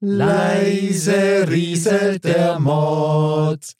Leise rieselt der Modcast.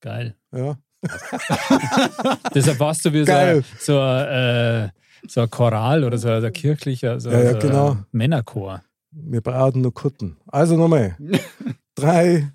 Geil. Ja. Deshalb warst du wie so, Geil. so, äh, so ein Choral oder so ein kirchlicher so, Ja, ja, so genau. Männerchor. Wir brauchen nur Kutten. Also nochmal. Drei.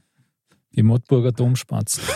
Die Mottburger Domspatz.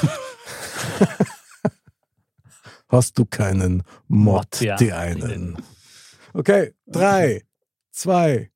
Hast du keinen Mod, Mod, ja. die einen. Okay. Drei, zwei.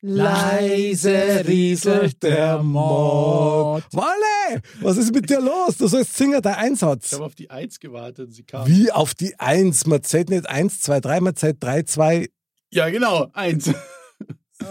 Leise rieselt der Mod. Walle! Was ist mit dir los? Du sollst singen, der Ich Einsatz. habe auf die Eins gewartet und sie kam. Wie auf die Eins? Man zählt nicht eins, zwei, drei, man zählt drei, zwei. Ja, genau, eins.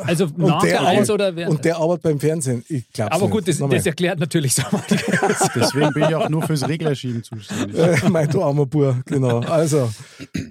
Also nach der der Eins oder während Und der arbeitet beim Fernsehen. Ich glaub's Aber nicht. gut, das, das erklärt natürlich so. Deswegen bin ich auch nur fürs Reglerschieben zuständig. Äh, mein du armer Bur, genau. Also,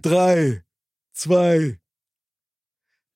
drei, zwei.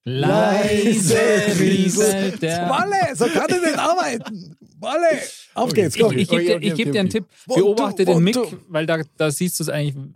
Leise rieselt der Walle, so kann ich nicht arbeiten. Walle, auf geht's, Ich, komm. ich gebe dir, Okay, ich okay, geb dir einen. Tipp. Beobachte den Mick, weil da, da siehst du es eigentlich am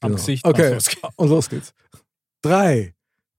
Genau. Gesicht. Okay, und los geht's. Drei,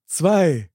zwei.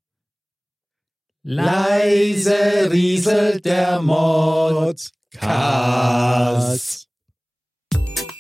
Leise rieselt der Modcast.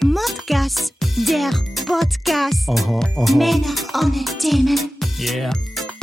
Modcast, der Podcast. Aha, aha. Männer ohne Themen. Yeah.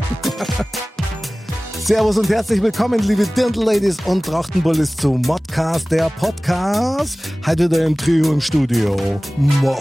Servus und herzlich willkommen, liebe Dirndl-Ladies und Trachtenbullis zu Modcast, der Podcast. Heute wieder im Trio im Studio. Mod.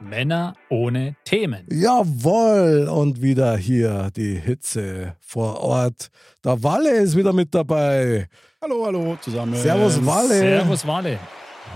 Männer ohne Themen. Jawohl, und wieder hier die Hitze vor Ort. Der Walle ist wieder mit dabei. Hallo, hallo zusammen. Servus, Walle. Servus, Wale.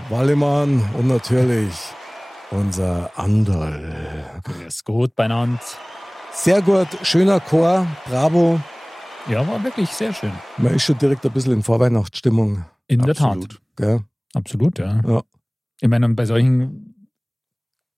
Wallemann und natürlich unser Andal. Ist gut beieinander. Sehr gut, schöner Chor, bravo. Ja, war wirklich sehr schön. Man ist schon direkt ein bisschen in Vorweihnachtsstimmung. In Absolut. der Tat. Gell? Absolut, ja. Ja. Ich meine, bei solchen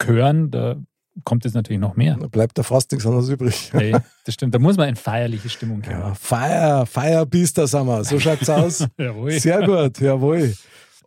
Chören, da kommt es natürlich noch mehr. Da bleibt da fast nichts anderes übrig. Nee, das stimmt. Da muss man in feierliche Stimmung Ja, kommen. Fire, Firebeaster sind wir. So schaut's aus. Jawohl. Sehr gut, jawohl.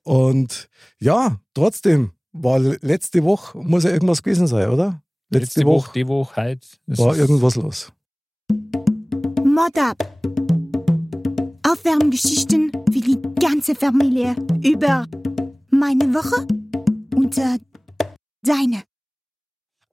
Und ja, trotzdem war letzte Woche, muss ja irgendwas gewesen sein, oder? Letzte Woche, die Woche, heute. War irgendwas los. Mod ab. Aufwärmgeschichten für die ganze Familie über meine Woche und äh, deine.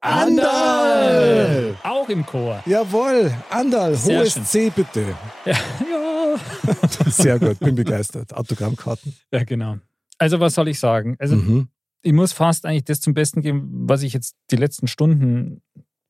Andal! Auch im Chor. Jawohl, Andal, Sehr hohes schön. C bitte. Ja, ja. Sehr gut, bin begeistert. Autogrammkarten. ja, genau. Also, was soll ich sagen? Also, Mhm. Ich muss fast eigentlich das zum Besten geben, was ich jetzt die letzten Stunden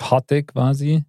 hatte, quasi.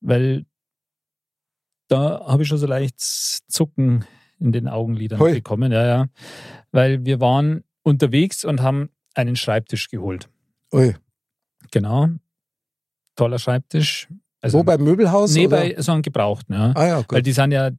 Weil da habe ich schon so leicht Zucken in den Augenlidern Hui. bekommen. Ja, ja. Weil wir waren unterwegs und haben einen Schreibtisch geholt. Ui. Genau. Toller Schreibtisch. Also, Wo beim Möbelhaus? Nee, oder? bei so einem Gebrauchten, ja. Ah ja, Weil gut. die sind ja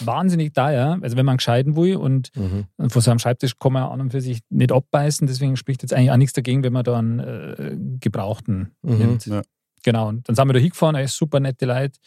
wahnsinnig teuer. Also wenn man gescheiden will und Mhm. vor so einem Schreibtisch kann man an und für sich nicht abbeißen, deswegen spricht jetzt eigentlich auch nichts dagegen, wenn man da einen äh, Gebrauchten Mhm. nimmt. Ja. Genau. Und dann sind wir da hingefahren, ey, super nette Leute,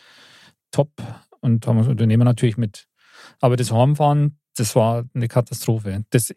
top. Und haben das Unternehmen natürlich mit. Aber das Heimfahren, das war eine Katastrophe. Das,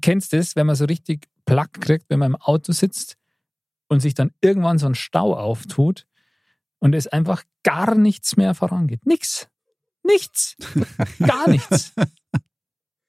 kennst du das, wenn man so richtig Plack kriegt, wenn man im Auto sitzt und sich dann irgendwann so ein Stau auftut und es einfach gar nichts mehr vorangeht. Nix. Nichts. Gar nichts.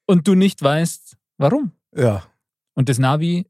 Und du nicht weißt, warum. Ja. Und das Navi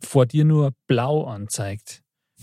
vor dir nur blau anzeigt.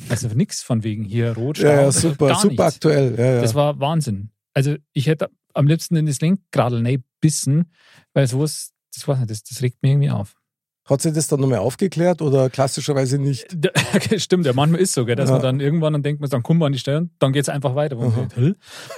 Also nichts von wegen hier rot, Ja, ja, also super, gar super nichts. aktuell. Ja, ja. Das war Wahnsinn. Also ich hätte am liebsten in das Lenkrad bissen, weil sowas, das, weiß nicht, das, das regt mich irgendwie auf. Hat sich das dann nochmal aufgeklärt oder klassischerweise nicht? Stimmt, ja, manchmal ist so, gell, dass Ja. man dann irgendwann dann denkt, man dann kommt man an die Stelle und dann geht es einfach weiter. "Hä?"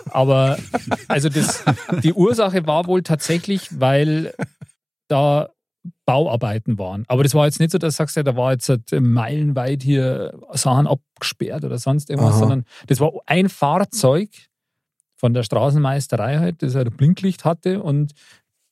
Aber also das, die Ursache war wohl tatsächlich, weil da Bauarbeiten waren. Aber das war jetzt nicht so, dass du sagst, ja, da war jetzt halt meilenweit hier Sachen abgesperrt oder sonst irgendwas, Aha. sondern das war ein Fahrzeug von der Straßenmeisterei halt, das halt ein Blinklicht hatte und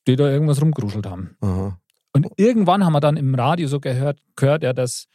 die da irgendwas rumgeruschelt haben. Aha. Und irgendwann haben wir dann im Radio so gehört, gehört ja, dass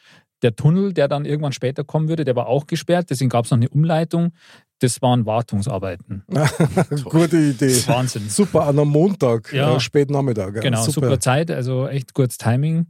der Tunnel, der dann irgendwann später kommen würde, der war auch gesperrt, deswegen gab es noch eine Umleitung. Das waren Wartungsarbeiten. Gute Idee. Wahnsinn. Super, an einem Montag, Ja. äh, spät Nachmittag. Ja. Genau, super. Zeit, also echt gutes Timing.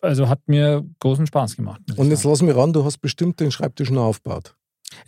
Also hat mir großen Spaß gemacht. Und jetzt sagen. lass mich ran, du hast bestimmt den Schreibtisch noch aufgebaut.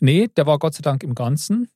Nee, der war Gott sei Dank im Ganzen.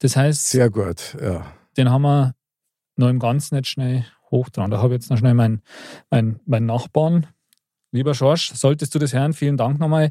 Das heißt, Sehr gut, ja. den haben wir noch im Ganzen jetzt schnell hoch dran. Da habe ich jetzt noch schnell meinen mein, mein Nachbarn. Lieber Schorsch, solltest du das hören, vielen Dank nochmal.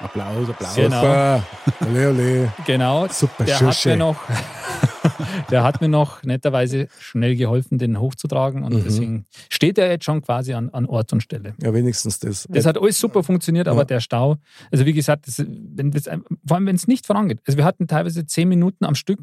Applaus, Applaus. Genau. Super. Ole, ole. Genau, Super, der hat, mir noch, der hat mir noch netterweise schnell geholfen, den hochzutragen. Und Mhm. deswegen steht er jetzt schon quasi an, an Ort und Stelle. Ja, wenigstens das. Das hat alles super funktioniert, aber Ja. der Stau, also wie gesagt, das, wenn das, vor allem wenn es nicht vorangeht. Also wir hatten teilweise zehn Minuten am Stück,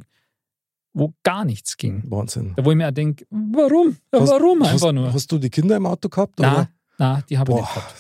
wo gar nichts ging. Wahnsinn. Da wo ich mir auch denke, warum? Ja, warum hast, einfach nur? Hast du die Kinder im Auto gehabt? Na, Oder? na, die habe ich nicht gehabt.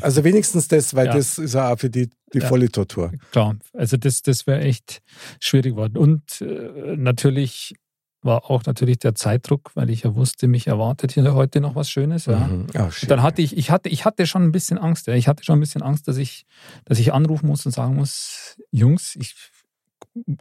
Also wenigstens das, weil Ja. das ist auch für die, die Ja. volle Tortur. Klar, also das, das wäre echt schwierig geworden. Und äh, natürlich war auch natürlich der Zeitdruck, weil ich ja wusste, mich erwartet hier heute noch was Schönes. Ja. Mhm. Shit. Dann hatte ich, ich hatte, ich hatte schon ein bisschen Angst. Ja. Ich hatte schon ein bisschen Angst, dass ich, dass ich anrufen muss und sagen muss, Jungs, ich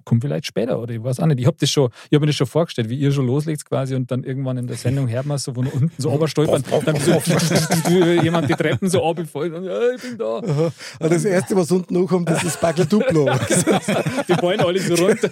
komme vielleicht später oder ich weiß auch nicht. Ich habe das schon, ich habe mir das schon vorgestellt, wie ihr schon loslegt quasi und dann irgendwann in der Sendung hört man so von unten so oberstolpern, dann so jemand die Treppen so abgefallen und ja, ich bin da. Und das Erste, was unten hochkommt, das ist Backel Duplo. Die fallen alle so runter.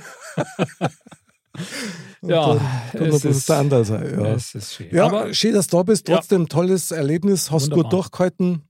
ja, Kann es das ist, sein. Ja. es ist schön. Ja, Aber schön, dass du da bist. Ja. Trotzdem tolles Erlebnis. Hast Wunderbar. gut durchgehalten.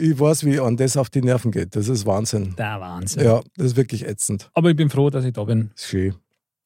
Ich weiß, wie an das auf die Nerven geht. Das ist Wahnsinn. der Wahnsinn. Ja, das ist wirklich ätzend. Aber ich bin froh, dass ich da bin. Schön.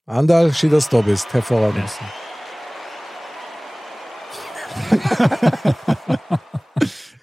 Andal, schön, dass du da bist. Hervorragend. Merci.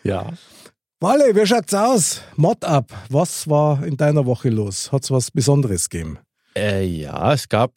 Ja. Wale, wie schaut's aus? Mod ab. Was war in deiner Woche los? Hat's was Besonderes gegeben? Äh, ja, es gab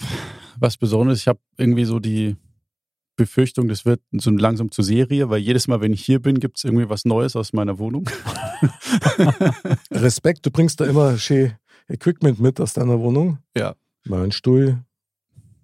was Besonderes. Ich habe irgendwie so die Befürchtung, das wird so langsam zur Serie, weil jedes Mal, wenn ich hier bin, gibt es irgendwie was Neues aus meiner Wohnung. Respekt, du bringst da immer schön Equipment mit aus deiner Wohnung. Ja. Mal einen Stuhl,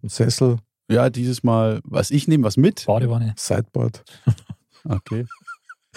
einen Sessel, Ja, dieses Mal, was ich nehme, was mit. Badewanne, Sideboard. Okay.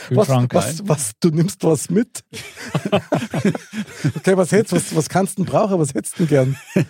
Was, was, was, du nimmst was mit? okay, was hättest was, was kannst du denn brauchen? Was hättest du denn gern?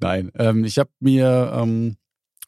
Nein, ähm, ich habe mir, ähm,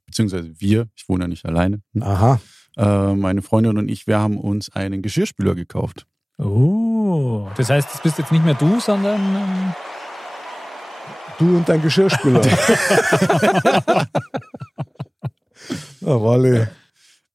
beziehungsweise wir, ich wohne ja nicht alleine, Aha. äh, meine Freundin und ich, wir haben uns einen Geschirrspüler gekauft. Oh, das heißt, das bist jetzt nicht mehr du, sondern ähm, Du und dein Geschirrspüler. ah, Wale.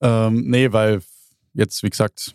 Ähm, nee, weil jetzt, wie gesagt,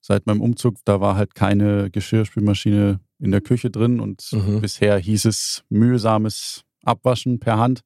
seit meinem Umzug, da war halt keine Geschirrspülmaschine in der Küche drin und Mhm. bisher hieß es mühsames Abwaschen per Hand.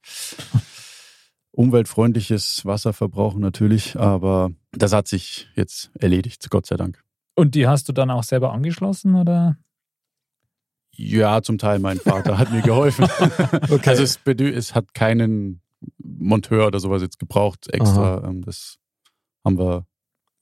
Umweltfreundliches Wasserverbrauch natürlich, aber das hat sich jetzt erledigt, Gott sei Dank. und die hast du dann auch selber angeschlossen oder? Ja, zum Teil mein Vater hat mir geholfen. Okay. Also es, es hat keinen Monteur oder sowas jetzt gebraucht extra. Ähm, Das haben wir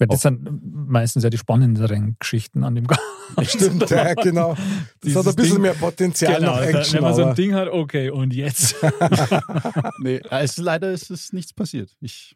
Weil das sind meistens ja die spannenderen Geschichten an dem Ganzen. Stimmt, ja, genau. Das hat ein bisschen Ding- mehr Potenzial Genau, nach Action. wenn man so ein Ding hat, okay, und jetzt? Nee, es, leider ist es nichts passiert. Ich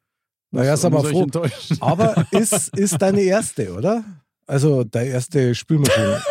Naja, muss- sag mal muss euch froh. aber ist, ist deine erste, oder? Also deine erste Spülmaschine.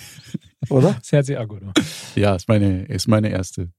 oder? Das hört sich auch gut an. Ja, ist meine, ist meine erste.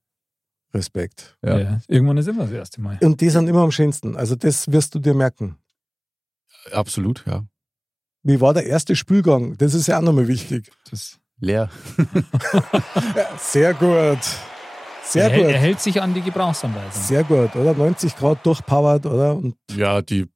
Respekt. Ja. Ja. Irgendwann ist immer das erste Mal. Und die sind immer am schönsten. Also das wirst du dir merken. Absolut, ja. Wie war der erste Spülgang? Das ist ja auch nochmal wichtig. Das Leer. Ja, sehr gut. Sehr er, hält- er gut. hält sich an die Gebrauchsanweisung. Sehr gut, oder? 90 Grad durchpowert, oder? Und Ja, die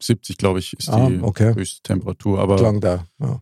70, glaube ich, ist Ah, die okay. höchste Temperatur. Aber klang da. Ja.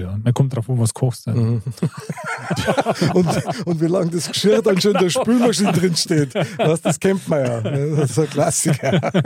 Ja, man kommt drauf, wo was kochst. Ja. Mhm. und, und wie lange das Geschirr dann schon in der Spülmaschine drin steht. Was, das kennt man ja. Das ist ein Klassiker.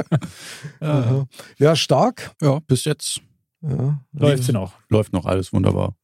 Aha. Ja, stark. ja, bis jetzt Ja. Läuft sie noch. läuft noch alles wunderbar.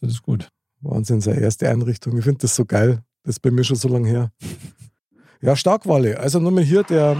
Das ist gut. Wahnsinn, seine erste Einrichtung. Ich finde das so geil. Das ist bei mir schon so lange her. Ja, stark, Walle. Also nochmal hier der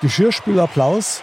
Geschirrspülapplaus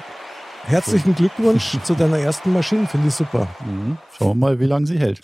herzlichen Glückwunsch zu deiner ersten Maschine, finde ich super. Mhm. Schauen wir mal, wie lange sie hält.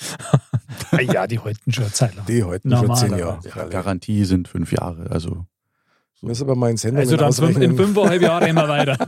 Ah ja, die halten schon eine Zeit lang. Die heute schon Normalerweise. zehn Jahre. Ja, Garantie sind fünf Jahre. Also Ich muss aber mal in Sendungen Also dann fünf, in fünfeinhalb Jahren immer weiter.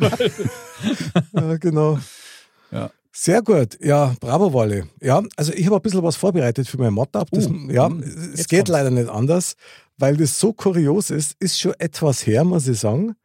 Ja, genau. Ja. Sehr gut. Ja, bravo, Walle. Ja, also ich habe ein bisschen was vorbereitet für mein Mod-Up. Das- Uh, ja, mm, es geht kommt's. leider nicht anders, weil das so kurios ist. Ist schon etwas her, muss ich sagen.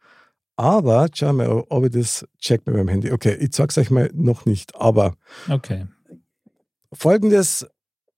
Aber, schau mal, ob ich das check mit meinem Handy. Okay, ich zeig's euch mal noch nicht. Aber Okay. folgendes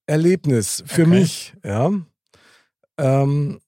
Erlebnis für Okay. mich. Ja. Ähm,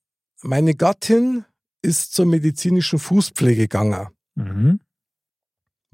meine Gattin ist zur medizinischen Fußpflege gegangen. Mhm.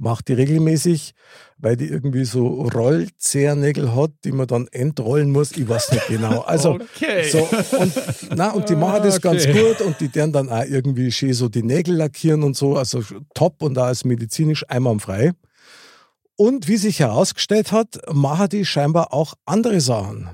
Macht die regelmäßig, weil die irgendwie so Rollzehennägel hat, die man dann entrollen muss. Ich weiß nicht genau. Also, okay. so, und, na, und die machen das ganz Okay. gut und die werden dann auch irgendwie schön so die Nägel lackieren und so. Also top und da ist medizinisch einwandfrei. Und wie sich herausgestellt hat, machen die scheinbar auch andere Sachen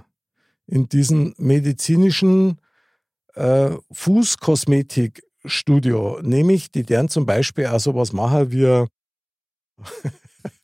in diesem medizinischen äh, Fußkosmetikstudio. Nämlich, die deren zum Beispiel auch sowas machen wie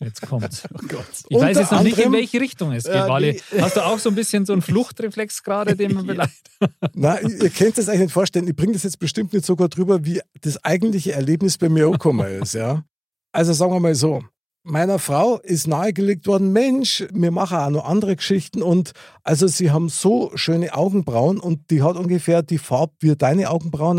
Jetzt kommt's. Oh Gott. Ich weiß Unter jetzt noch nicht, in anderem- welche Richtung es geht, Wally. die- Hast du auch so ein bisschen so einen Fluchtreflex gerade, den man vielleicht. Na, ihr könnt das eigentlich nicht vorstellen. Ich bringe das jetzt bestimmt nicht sogar drüber, wie das eigentliche Erlebnis bei mir angekommen ist. Ja? Also sagen wir mal so. Meiner Frau ist nahegelegt worden, Mensch, wir machen auch noch andere Geschichten und also sie haben so schöne Augenbrauen und die hat ungefähr die Farbe wie deine Augenbrauen,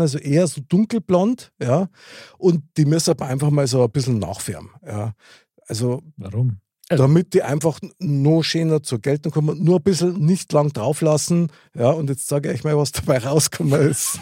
also eher so dunkelblond, ja, und die müssen aber einfach mal so ein bisschen nachfärben, ja. Also Warum? damit die einfach noch schöner zur Geltung kommen, nur ein bisschen nicht lang drauf lassen. Ja, und jetzt sage ich euch mal, was dabei rausgekommen ist.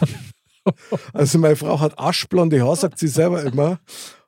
also meine Frau hat aschblonde Haare, sagt sie selber immer.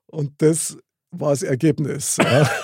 Und das war das Ergebnis. Ja.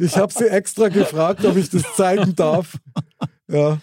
Ich habe sie extra gefragt, ob ich das zeigen darf. Ja.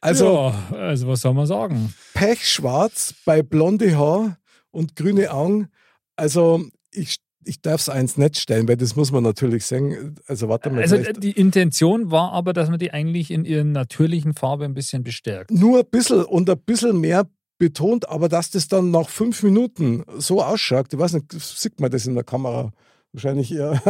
Also ja, also was soll man sagen? pechschwarz bei blonde Haar und grüne Augen. Also ich, ich darf es eins nicht stellen, weil das muss man natürlich sehen. Also warte mal. Also vielleicht- die Intention war aber, dass man die eigentlich in ihren natürlichen Farbe ein bisschen bestärkt. nur ein bisschen und ein bisschen mehr betont, aber dass das dann nach fünf Minuten so ausschaut, ich weiß nicht, sieht man das in der Kamera? Wahrscheinlich eher.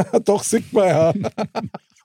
Doch, sieht man ja.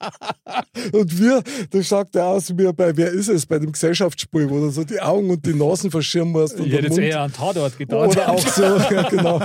und wir, das schaut ja aus wie bei Wer ist es? Bei dem Gesellschaftsspiel, wo du so die Augen und die Nasen verschirmen musst. Und Ich der hätte jetzt eher an Tatort gedacht. Oder auch so, ja, genau.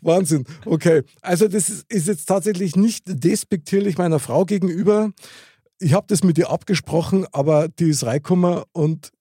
Wahnsinn. Okay, also das ist ist jetzt tatsächlich nicht despektierlich meiner Frau gegenüber. Ich habe das mit ihr abgesprochen, aber die ist reingekommen und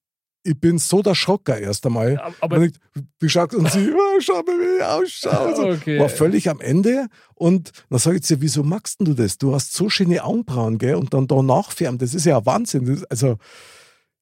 ich bin so der Schocker erst einmal. Aber- Und ich, wie schaut und sie, oh, schau mal, wie ich ausschaue. So. Okay. War völlig am Ende. Und dann sage ich zu ihr, wieso magst du das? Du hast so schöne Augenbrauen, gell? Und dann da nachfärben, das ist ja Wahnsinn. Das, also,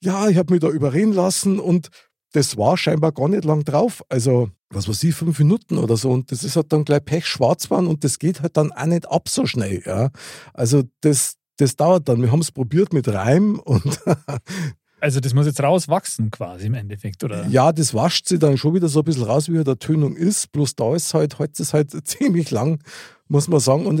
ja, ich habe mich da überreden lassen und das war scheinbar gar nicht lang drauf. Also, was weiß ich, fünf Minuten oder so. Und das ist halt dann gleich pechschwarz geworden und das geht halt dann auch nicht ab so schnell. Ja. Also, das, das dauert dann. Wir haben es probiert mit Reim und Also das muss jetzt rauswachsen quasi im Endeffekt, oder? ja, das wascht sie dann schon wieder so ein bisschen raus, wie der Tönung ist. Bloß da ist halt, heute ist halt ziemlich lang, muss man sagen. Und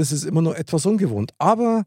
es ist immer noch etwas ungewohnt. Aber,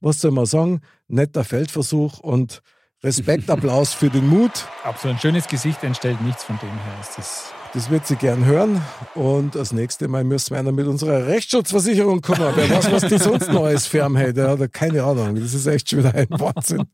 was soll man sagen, netter Feldversuch und Respekt, Applaus für den Mut. Ab so ein schönes Gesicht entstellt nichts von dem her. Ist das Das wird sie gern hören. Und das nächste Mal müssen wir einer mit unserer Rechtsschutzversicherung kommen. Wer weiß, was die sonst Neues hätte. Ja, da keine Ahnung. Das ist echt schon wieder ein Wahnsinn.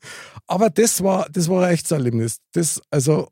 Aber das war, das war ein echtes Erlebnis. Das, also,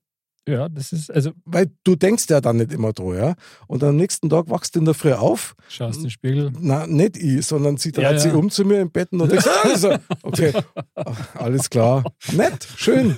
ja, das ist, also weil du denkst ja dann nicht immer dran, ja. Und am nächsten Tag wachst du in der Früh auf. schaust in den Spiegel. Na, nicht ich, sondern sie dreht Ja, ja. sich um zu mir im Bett und denkst, ah, so, okay, alles klar. Nett, schön.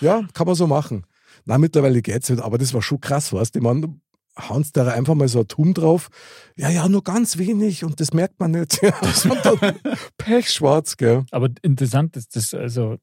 Ja, kann man so machen. Na, mittlerweile geht's wieder, aber das war schon krass, weißt du? Ich meine, hauen da einfach mal so ein Tum drauf. Ja, ja, nur ganz wenig und das merkt man nicht. Pechschwarz, gell. Aber interessant ist das, also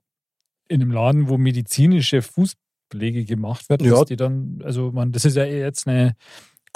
in einem Laden, wo medizinische Fußpflege gemacht wird, Ja. dass die dann, also man, das ist ja eh jetzt eine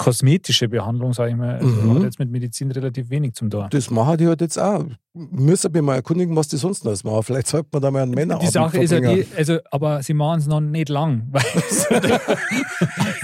kosmetische Behandlung, sage ich mal. Also Mhm. hat jetzt mit Medizin relativ wenig zum Tor. Das machen die halt jetzt auch. Müssen wir mal erkundigen, was die sonst noch machen. Vielleicht sollte man da mal einen Männer Die Sache ist ja die, also, aber sie machen es noch nicht lang, weil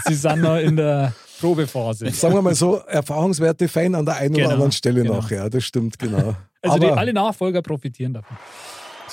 sie sind noch in der Probephase. Sagen wir mal so, Erfahrungswerte fein an der einen Genau, oder anderen Stelle genau. noch. Ja, das stimmt, genau. Also die, Aber- alle Nachfolger profitieren davon.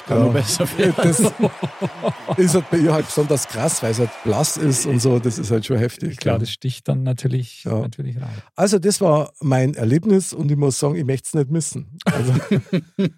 Kann nur besser werden. Das ist halt bei ihr halt besonders krass, weil es halt blass ist und so. Das ist halt schon heftig. Klar, ja. das sticht dann natürlich, Ja. natürlich rein. Also, das war mein Erlebnis und ich muss sagen, ich möchte es nicht missen. Also,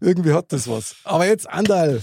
irgendwie hat das was. Aber jetzt, Andal,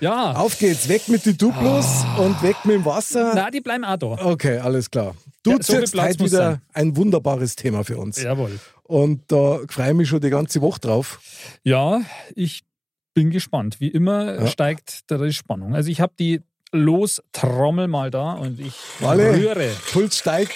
Ja, auf geht's. Weg mit die Duplos und weg mit dem Wasser. na, die bleiben auch da. Okay, alles klar. Du Ja, so ziehst heute wieder sein. ein wunderbares Thema für uns. Jawohl. Und da freue ich mich schon die ganze Woche drauf. Ja, ich bin gespannt. Wie immer Ja. steigt da die Spannung. Also ich habe die Lostrommel mal da und ich Walle. rühre. Puls steigt.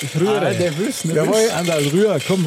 Ich rühre. Ah, nervös, Jawohl, Andal, rühr, komm.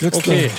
Du. Okay.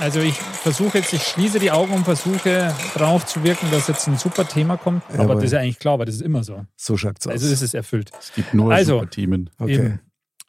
Also ich versuche jetzt, ich schließe die Augen und versuche drauf zu wirken, dass jetzt ein super Thema kommt. Aber Jawohl. das ist ja eigentlich klar, weil das ist immer so. So schaut's aus. Also ist es erfüllt. Es gibt nur Also. super Themen. okay. Eben.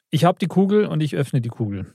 Ich habe die Kugel und ich öffne die Kugel.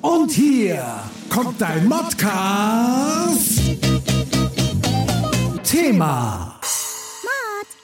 Und hier kommt dein Modcast. Thema.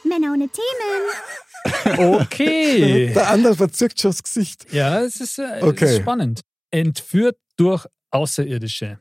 Männer ohne Themen. Okay. Der Andal verzückt schon das Gesicht. ja, es ist, äh, es Okay. ist spannend. Entführt durch Außerirdische.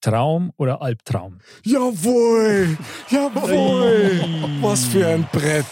Traum oder Albtraum? Jawohl, jawohl. Was für ein Brett.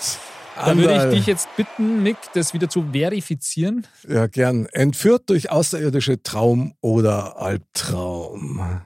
Da würde ich dich jetzt bitten, Mick, das wieder zu verifizieren. Ja, gern. Entführt durch außerirdische Traum oder Albtraum.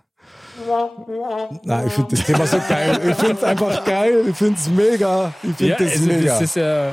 Nein, ich finde das Thema so geil. Ich finde es einfach geil. Ich finde es mega. Ich finde Ja, das also mega. das ist ja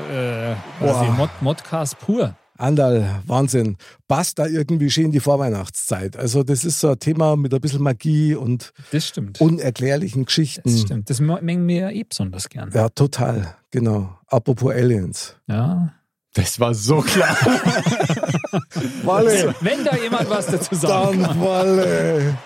äh, quasi. Mod Modcast pur. Andal, Wahnsinn. Passt da irgendwie schön die Vorweihnachtszeit. Also, das ist so ein Thema mit ein bisschen Magie und Das stimmt. unerklärlichen Geschichten. das stimmt. Das mengen wir eh besonders gern. Ja, total. Genau. Apropos Aliens. Ja. Das war so klar. Walle, Wenn da jemand was dazu sagen dann Walle.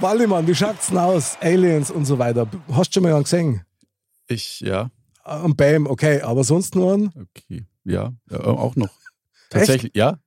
Walle, Mann, wie schaut's denn aus? Aliens und so weiter. Hast du schon mal einen gesehen? Ich, ja, Am Bam, okay, aber sonst nur einen? okay. Ja, ja auch noch. Tatsächlich, ja.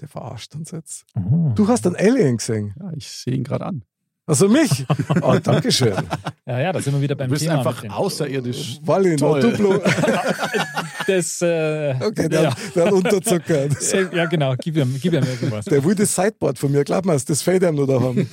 Der verarscht uns jetzt. Oh. Du hast einen Alien gesehen. Ja, ich sehe ihn gerade an. Also mich? Oh, Dankeschön. Ja, ja, da sind wir wieder beim Du bist Thema. einfach mit dem- außerirdisch. Wallin, Toll. Duplo. Das, äh, Okay, der, ja. der hat Unterzucker. Das, Äh, ja, genau, gib ihm, gib ihm irgendwas. der will das Sideboard von mir, glaub mir, das fällt ihm nur da haben.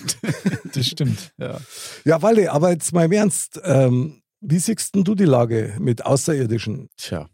Das stimmt. Ja. Ja, Walle, aber jetzt mal im Ernst. Ähm, wie siehst denn du die Lage mit Außerirdischen? Tja.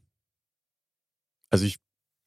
Also ich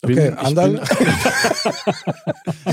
Okay, Andal?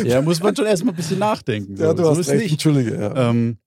ja, muss man schon erstmal ein bisschen nachdenken. Ja, du so hast recht, nicht. Entschuldige. Ja. Ähm,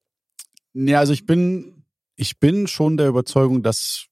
ja, also ich bin, ich bin schon der Überzeugung, dass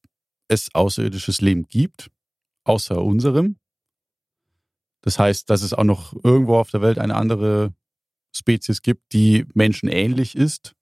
es außerirdisches Leben gibt, außer unserem. Das heißt, dass es auch noch irgendwo auf der Welt eine andere Spezies gibt, die menschenähnlich ist.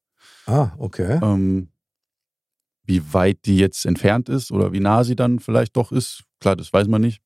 Ah, okay. Ähm, wie weit die jetzt entfernt ist oder wie nah sie dann vielleicht doch ist, klar, das weiß man nicht.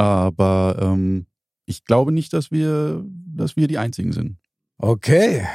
Aber ähm, ich glaube nicht, dass wir, dass wir die Einzigen sind. Okay.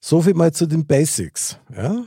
So viel mal zu den Basics. Ja?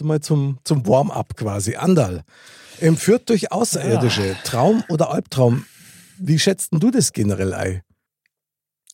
Mal zum, zum Warm-up quasi. Andal. Entführt durch Außerirdische. Traum oder Albtraum? Wie schätzt denn du das generell ein?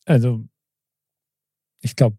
Also, ich glaube,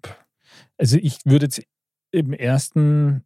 also ich würde jetzt im ersten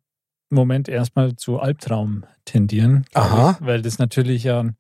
Moment erstmal zu Albtraum tendieren. Aha. Ich, weil das natürlich ja ein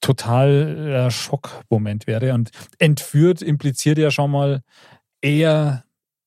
totaler Schockmoment wäre. Und entführt impliziert ja schon mal eher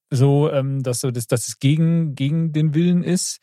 so, ähm, dass, so das, dass es gegen, gegen den Willen ist.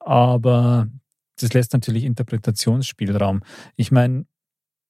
Aber das lässt natürlich Interpretationsspielraum. Ich meine,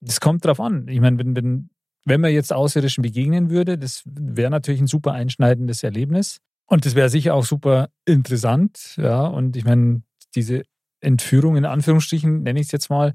das kommt drauf an. Ich meine, wenn, wenn, wenn man jetzt Außerirdischen begegnen würde, das wäre natürlich ein super einschneidendes Erlebnis. Und das wäre sicher auch super interessant. Ja, und ich meine, diese Entführung in Anführungsstrichen, nenne ich es jetzt mal,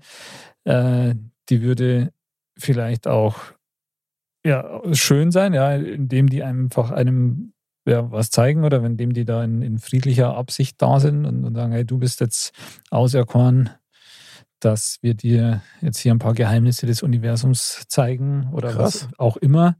äh, die würde vielleicht auch ja, schön sein, ja, indem die einfach einem ja, was zeigen oder indem die da in, in friedlicher Absicht da sind und, und sagen, hey, du bist jetzt auserkoren, dass wir dir jetzt hier ein paar Geheimnisse des Universums zeigen oder Krass. was auch immer.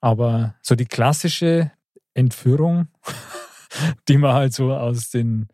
Aber so die klassische Entführung, die man halt so aus den,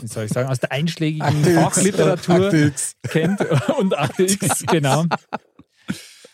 wie soll ich sagen, aus der einschlägigen Fachliteratur Akte X. kennt und Akte X, genau.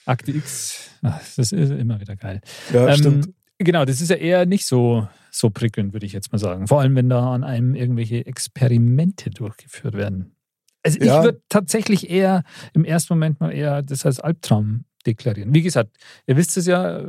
Akte X, ach, das ist immer wieder geil. Ja, Ähm, stimmt. Genau, das ist ja eher nicht so, so prickelnd, würde ich jetzt mal sagen. Vor allem, wenn da an einem irgendwelche Experimente durchgeführt werden. Also Ja. ich würde tatsächlich eher im ersten Moment mal eher das als Albtraum deklarieren. Wie gesagt, ihr wisst es ja,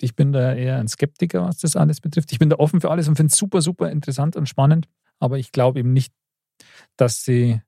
Ich bin da eher ein Skeptiker, was das alles betrifft. Ich bin da offen für alles und finde es super, super interessant und spannend. Aber ich glaube eben nicht, dass sie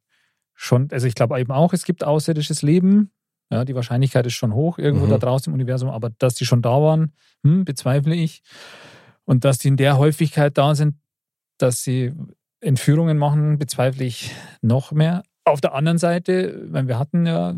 schon, also ich glaube eben auch, es gibt außerirdisches Leben. Ja, die Wahrscheinlichkeit ist schon hoch irgendwo Mhm. da draußen im Universum, aber dass die schon da waren, hm, bezweifle ich. Und dass die in der Häufigkeit da sind, dass sie Entführungen machen, bezweifle ich noch mehr. Auf der anderen Seite, weil wir hatten ja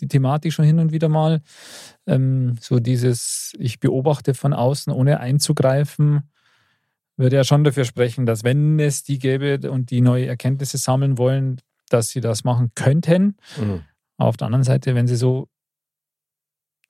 die Thematik schon hin und wieder mal, ähm, so dieses, ich beobachte von außen, ohne einzugreifen, würde ja schon dafür sprechen, dass wenn es die gäbe und die neue Erkenntnisse sammeln wollen, dass sie das machen könnten. Mhm. Auf der anderen Seite, wenn sie so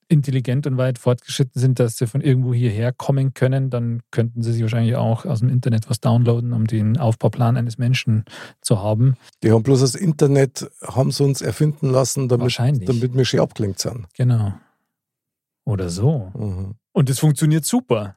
intelligent und weit fortgeschritten sind, dass sie von irgendwo hierher kommen können, dann könnten sie sich wahrscheinlich auch aus dem Internet was downloaden, um den Aufbauplan eines Menschen zu haben. Die haben bloß das Internet, haben sie uns erfinden lassen, damit, damit wir schön abgelenkt sind. Genau. Oder so. Mhm. Und es funktioniert super.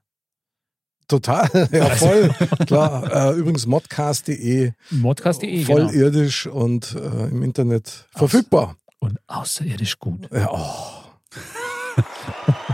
Total, ja voll. Klar, äh, übrigens modcast.de, Modcast.de. voll Genau. und äh, im Internet verfügbar. Und außerirdisch gut. Ja, oh.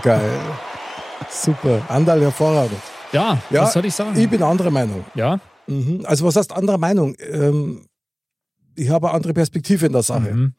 Geil. Super. Andal hervorragend. Ja, Ja, was soll ich sagen? Ich bin anderer Meinung. ja. Mhm. Also was heißt anderer Meinung? Ähm, ich habe eine andere Perspektive in der Sache. Mhm.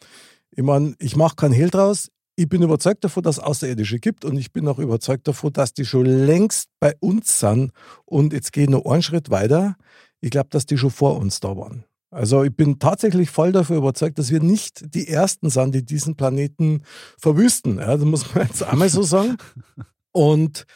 Ich meine, ich mache keinen Hehl draus. Ich bin überzeugt davon, dass es Außerirdische gibt und ich bin auch überzeugt davon, dass die schon längst bei uns sind. Und jetzt gehe ich noch einen Schritt weiter. Ich glaube, dass die schon vor uns da waren. Also ich bin tatsächlich voll dafür überzeugt, dass wir nicht die Ersten sind, die diesen Planeten verwüsten. Ja, das muss man jetzt einmal so sagen. Und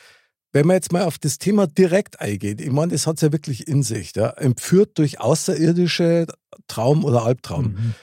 wenn man jetzt mal auf das Thema direkt eingeht, ich meine, das hat es ja wirklich in sich, ja, entführt durch außerirdische Traum oder Albtraum. Mhm.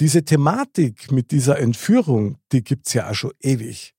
Diese Thematik mit dieser Entführung, die gibt's ja auch schon ewig.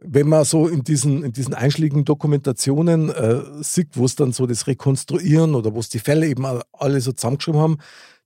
Wenn man so in diesen, in diesen einschlägigen Dokumentationen äh, sieht, wo es dann so das Rekonstruieren oder wo es die Fälle eben alle so zusammengeschrieben haben,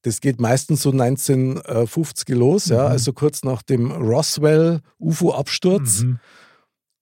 das geht meistens so 1950 los, ja, Mhm. also kurz nach dem Roswell-UFO-Absturz. Mhm.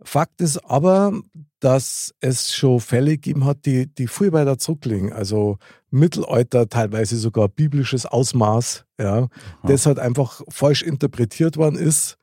Fakt ist aber, dass es schon Fälle gegeben hat, die, die viel weiter zurückliegen. Also Mittelalter, teilweise sogar biblisches Ausmaß, ja, das halt einfach falsch interpretiert worden ist.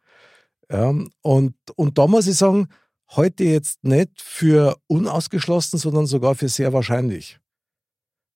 Ja, und, und da muss ich sagen, heute jetzt nicht für unausgeschlossen, sondern sogar für sehr wahrscheinlich.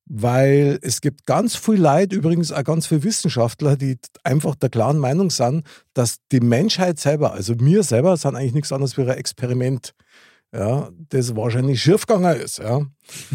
Weil es gibt ganz viel Leid, übrigens auch ganz viele Wissenschaftler, die einfach der klaren Meinung sind, dass die Menschheit selber, also wir selber, sind eigentlich nichts anderes wie ein Experiment, ja, das wahrscheinlich schiefgegangen ist. Ja.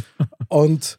Und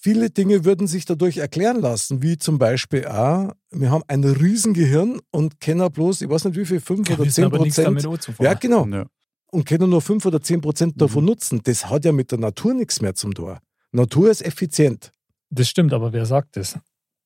viele Dinge würden sich dadurch erklären lassen, wie zum Beispiel auch, wir haben ein Riesengehirn und kennen bloß, ich weiß nicht wie viel, fünf Wir oder wissen zehn aber nichts damit Prozent. anzufangen. Ja, genau. Ja. Und können nur fünf oder zehn Prozent davon nutzen. Das hat ja mit der Natur nichts mehr zum Tor. Natur ist effizient. Das stimmt, aber wer sagt das?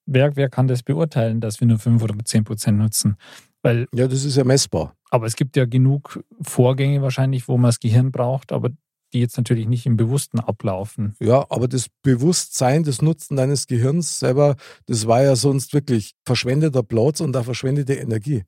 Wer, wer kann das beurteilen, dass wir nur 5 oder 10 Prozent nutzen? Weil, Ja, das ist ja messbar. aber es gibt ja genug Vorgänge wahrscheinlich, wo man das Gehirn braucht, aber die jetzt natürlich nicht im Bewussten ablaufen. Ja, aber das Bewusstsein, das Nutzen deines Gehirns selber, das war ja sonst wirklich verschwendeter Platz und auch verschwendete Energie.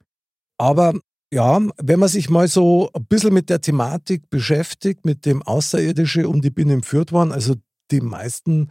Aber ja, wenn man sich mal so ein bisschen mit der Thematik beschäftigt, mit dem Außerirdische und ich bin entführt worden, also die meisten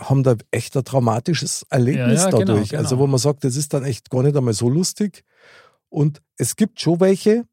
haben da echt ein traumatisches Erlebnis Ja, ja, genau, dadurch. genau. Also wo man sagt, das ist dann echt gar nicht einmal so lustig. Und es gibt schon welche,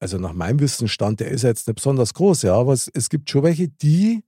also nach meinem Wissensstand, der ist ja jetzt nicht besonders groß, ja, aber es, es gibt schon welche, die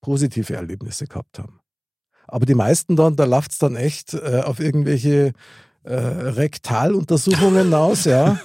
positive Erlebnisse gehabt haben. Aber die meisten dann, da läuft es dann echt äh, auf irgendwelche äh, Rektaluntersuchungen hinaus, ja.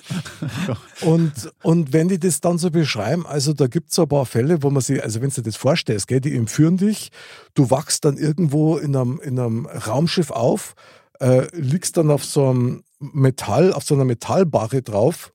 Und, und wenn die das dann so beschreiben, also da gibt es so ein paar Fälle, wo man sich, also wenn du dir das vorstellst, gell, die entführen dich, du wachst dann irgendwo in einem, in einem Raumschiff auf, äh, liegst dann auf so einem Metall, auf so einer Metallbarre drauf,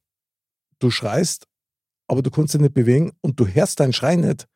du schreist, aber du kannst dich nicht bewegen und du hörst deinen Schrei nicht.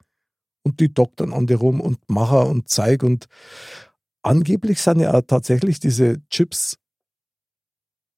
Und die doktern an dir rum und Macher und Zeig und angeblich sind ja tatsächlich diese Chips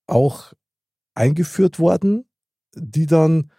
auch eingeführt worden, die dann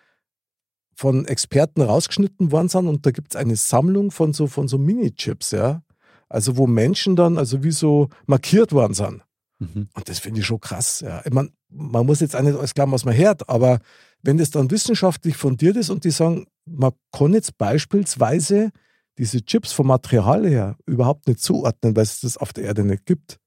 von Experten rausgeschnitten worden sind und da gibt es eine Sammlung von so, von so Mini-Chips, ja. Also wo Menschen dann, also wie so markiert worden sind. Mhm. Und das finde ich schon krass. Ja. Ich mein, man muss jetzt auch nicht alles glauben, was man hört, aber wenn das dann wissenschaftlich fundiert ist und die sagen, man kann jetzt beispielsweise diese Chips vom Material her überhaupt nicht zuordnen, weil es das auf der Erde nicht gibt.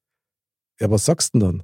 Ja, was sagst du denn dann?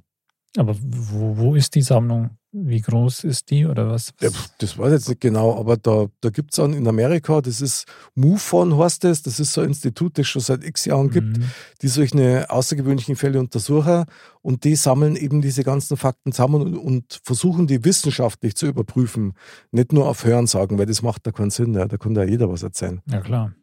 Aber wo, wo ist die Sammlung? Wie groß ist die oder was? Ja, das weiß ich jetzt nicht genau, aber da, da gibt es in Amerika, das ist MUFON heißt das, das ist so ein Institut, das es schon seit x Jahren gibt, Mhm. die solche außergewöhnlichen Fälle untersuchen und die sammeln eben diese ganzen Fakten zusammen und, und versuchen die wissenschaftlich zu überprüfen, nicht nur auf Hörensagen, weil das macht da keinen Sinn, ja, da kann da jeder was erzählen. Ja, klar.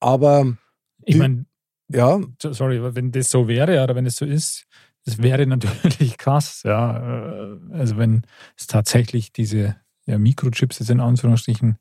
Aber Ich meine, ja, so- sorry, wenn das so wäre oder wenn es so ist, das wäre natürlich krass, ja. Äh, Also wenn es tatsächlich diese ja, Mikrochips jetzt in Anführungsstrichen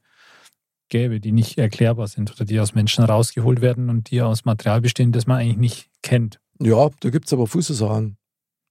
gäbe, die nicht erklärbar sind oder die aus Menschen rausgeholt werden und die aus Material bestehen, das man eigentlich nicht kennt. Ja, da gibt es aber viele Sachen,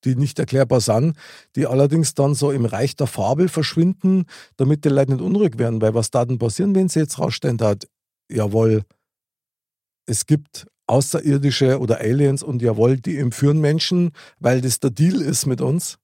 die nicht erklärbar sind, die allerdings dann so im Reich der Fabel verschwinden, damit die Leute nicht unruhig werden. Weil was da denn passieren, wenn sie jetzt rausstellen, hat, jawohl, es gibt Außerirdische oder Aliens und jawohl, die entführen Menschen, weil das der Deal ist mit uns.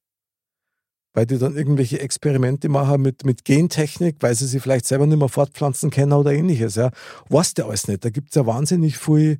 Weil die dann irgendwelche Experimente machen mit, mit Gentechnik, weil sie sich vielleicht selber nicht mehr fortpflanzen können oder ähnliches. Ja. Weißt du alles nicht. Da gibt es ja wahnsinnig viele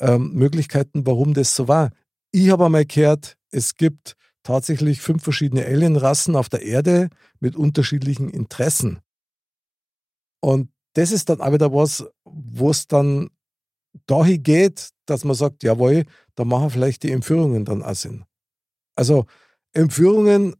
ähm, Möglichkeiten, warum das so war. Ich habe einmal gehört, es gibt tatsächlich fünf verschiedene Alienrassen auf der Erde mit unterschiedlichen Interessen. Und das ist dann auch wieder was, wo es dann dahin geht, dass man sagt, jawohl, da machen vielleicht die Entführungen dann auch Sinn. Also Entführungen,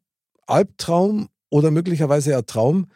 Albtraum oder möglicherweise ein Traum.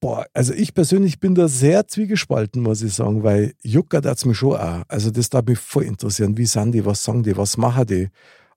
Boah, also ich persönlich bin da sehr zwiegespalten, muss ich sagen, weil juckert hat's mich schon auch. Also das darf mich voll interessieren. Wie sind die, was sagen die, was machen die?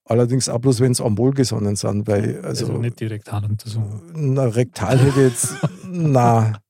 Allerdings auch bloß, wenn es am Wohlgesonnen sind, weil Also, also, nicht direkt Handuntersuchung. na, rektal hätte jetzt, na,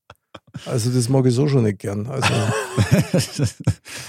also das mag ich so schon nicht gern. Also,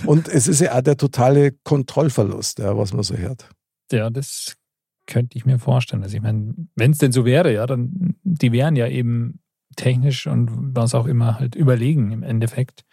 und es ist ja auch der totale Kontrollverlust, ja, was man so hört. Ja, das könnte ich mir vorstellen. Also ich meine, wenn es denn so wäre, ja, dann die wären ja eben technisch und was auch immer halt überlegen im Endeffekt.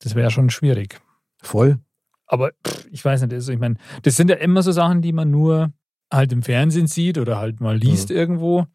Das wäre schon schwierig. Voll. Aber pff, ich weiß nicht, also ich meine, das sind ja immer so Sachen, die man nur halt im Fernsehen sieht oder halt mal liest irgendwo.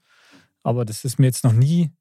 Aber das ist mir jetzt noch nie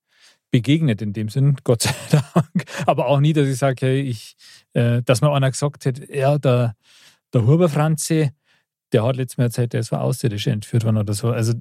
begegnet in dem Sinn, Gott sei Dank. Aber auch nie, dass ich sage, hey, ich, äh, dass mir einer gesagt hätte, ja, der, der Huber Franze, der hat letztes Mal erzählt, der ist von Außerirdische entführt worden oder so. Also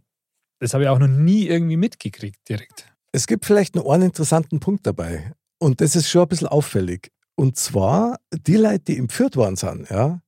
das habe ich auch noch nie irgendwie mitgekriegt direkt. Es gibt vielleicht noch einen interessanten Punkt dabei. Und das ist schon ein bisschen auffällig. Und zwar, die Leute, die entführt worden sind, ja,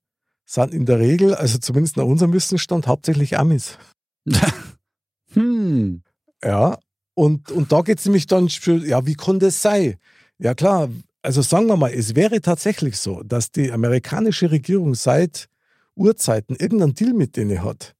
sind in der Regel, also zumindest nach unserem Wissensstand, hauptsächlich Amis. hm. Ja, und, und da geht es nämlich dann, ja, wie kann das sein? Ja klar, also sagen wir mal, es wäre tatsächlich so, dass die amerikanische Regierung seit Urzeiten irgendeinen Deal mit denen hat.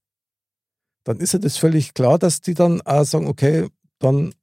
Dann ist ja das völlig klar, dass die dann auch sagen, okay, dann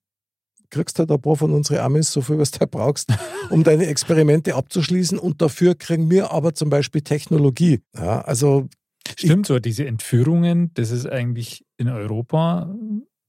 kriegst du halt ein paar von unseren Amis so viel, was du brauchst, um deine Experimente abzuschließen und dafür kriegen wir aber zum Beispiel Technologie. Ja, also Stimmt so, diese Entführungen, das ist eigentlich in Europa.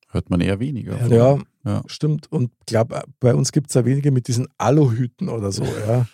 Hört man eher weniger. Ja. Ja, Ja. stimmt. Und glaube, bei uns gibt es ja wenige mit diesen Aluhüten oder so, ja,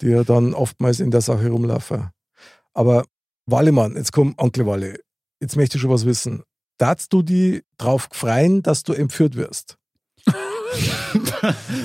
die ja dann oftmals in der Sache rumlaufen. Aber Wallemann, jetzt komm, Onkel Walle, jetzt möchte ich schon was wissen. Darfst du die drauf freien, dass du entführt wirst?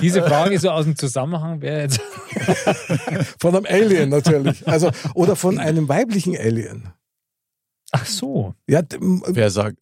Diese Frage so aus dem Zusammenhang wäre jetzt. Von einem Alien natürlich. Also, oder von einem weiblichen Alien. Ach so. Ja, Wer sagt,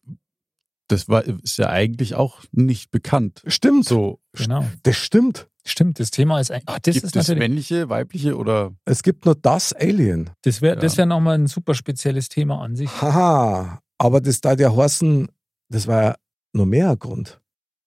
das war, ist ja eigentlich auch nicht bekannt. stimmt. So, Genau. Das stimmt. Stimmt, das Thema ist eigentlich. Ah, das gibt ist es männliche, weibliche oder Es gibt nur das Alien. Das wäre das Ja. wär nochmal ein super spezielles Thema an sich. Haha, aber das da der heißen, das war ja noch mehr ein Grund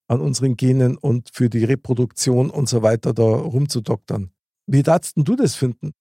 an unseren Genen und für die Reproduktion und so weiter da rumzudoktern. Wie darfst denn du das finden?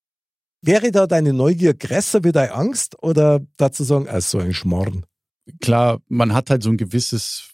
Wäre da deine Neugier größer wie deine Angst oder dazu sagen, ah, so ein Schmarrn? Klar, man hat halt so ein gewisses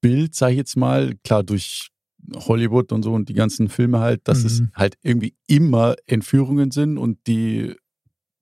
Bild, sag ich jetzt mal, klar durch Hollywood und so und die ganzen Filme halt, dass es Mhm. halt irgendwie immer Entführungen sind und die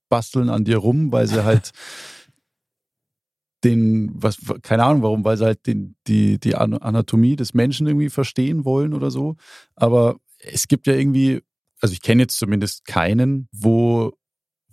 basteln an dir rum, weil sie halt den, was, keine Ahnung warum, weil sie halt den, die, die An- Anatomie des Menschen irgendwie verstehen wollen oder so. Aber es gibt ja irgendwie, also ich kenne jetzt zumindest keinen, wo,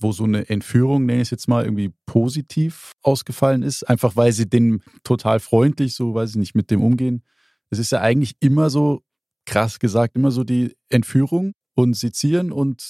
wo so eine Entführung, nenne ich es jetzt mal, irgendwie positiv ausgefallen ist, einfach weil sie den total freundlich, so weiß ich nicht, mit dem umgehen. Es ist ja eigentlich immer so, krass gesagt, immer so die Entführung und Sezieren und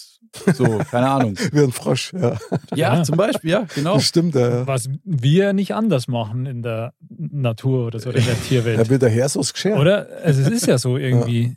So, keine Ahnung. Wie ein Frosch, ja. Ja, zum Beispiel, ja, genau. Das stimmt, ja. Was wir nicht anders machen in der Natur oder so, in der Da Tierwelt. wird der Herr so geschert. Oder? Also es ist ja so irgendwie.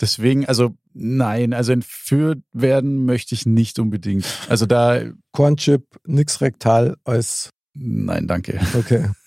Deswegen, also nein, also entführt werden möchte ich nicht unbedingt. Also da, Cornchip, nix rektal als, nein, danke. okay.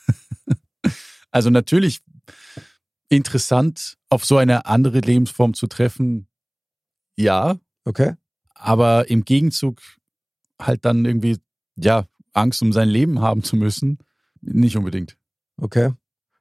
Also natürlich interessant, auf so eine andere Lebensform zu treffen, ja, Okay? aber im Gegenzug halt dann irgendwie, ja, Angst um sein Leben haben zu müssen, nicht unbedingt. Okay.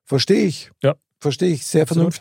Verstehe ich. Ja. Verstehe ich. Sehr Absolut.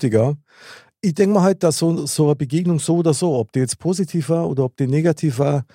Ja. Ich denke mal halt, dass so, so eine Begegnung so oder so, ob die jetzt positiv war oder ob die negativ war,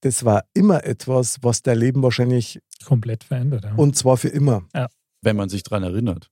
das war immer etwas, was dein Leben wahrscheinlich, Komplett verändert. Ja. und zwar für immer. Wenn man sich dran erinnert.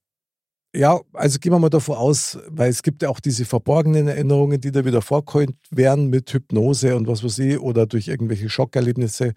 Ja, also gehen wir mal davon aus, weil es gibt ja auch diese verborgenen Erinnerungen, die da wieder vorkommen werden mit Hypnose und was weiß ich oder durch irgendwelche Schockerlebnisse.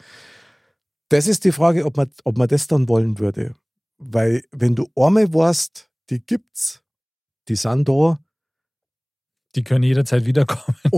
Das ist die Frage, ob man, ob man das dann wollen würde. Weil wenn du Arme warst, die gibt's, die sind da, Die können jederzeit wiederkommen.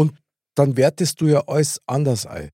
dann wertest du ja alles anders ein.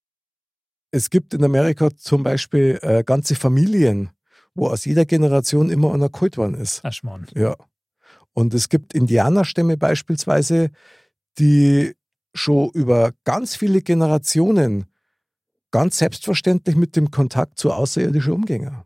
Es gibt in Amerika zum Beispiel äh, ganze Familien, wo aus jeder Generation immer einer geholt worden ist. Aschmann. Ja. Und es gibt Indianerstämme beispielsweise, die schon über ganz viele Generationen ganz selbstverständlich mit dem Kontakt zu Außerirdischen umgehen.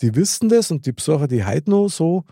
Die wissen das und die Besucher, die heute noch so,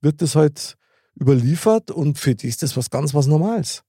wird das halt überliefert und für die ist das was ganz was Normales.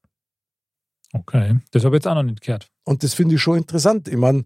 Okay. Das habe ich jetzt auch noch nicht gehört. Und das finde ich schon interessant. Ich meine,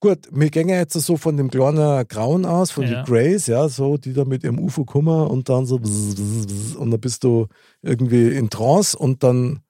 gut, wir gehen jetzt so von dem kleinen Grauen aus, von Ja. den Greys, ja, so, die da mit ihrem UFO kommen und dann so bzz, bzz, bzz, und dann bist du irgendwie in Trance und dann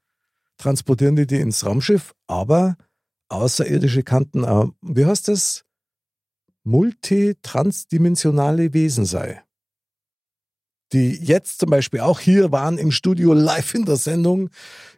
transportieren die die ins Raumschiff, aber außerirdische Kanten, äh, wie heißt das? Multitransdimensionale Wesen sei. Die jetzt zum Beispiel auch hier waren im Studio live in der Sendung,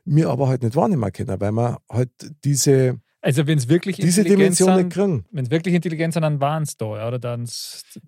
mir aber halt nicht wahrnehmen können, weil wir halt diese, Also wenn es wirklich diese Dimension nicht kriegen. wenn es wirklich intelligent sind, dann waren es da, ja, oder dann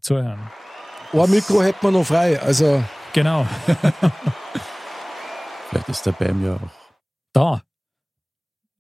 zuhören. Ein Mikro hätten wir noch frei. Also, Genau. Vielleicht ist der Bam ja auch. Da.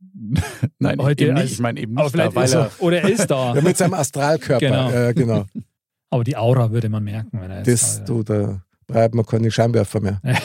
Nein, Heute eben als- nicht. Ich meine eben Aber nicht, da, vielleicht weil ist er, er, oder er ist da. ja, mit seinem Astralkörper. Genau. Äh, genau. Aber die Aura würde man merken, wenn er jetzt Das, da du, da bleibt man keine Scheinwerfer mehr.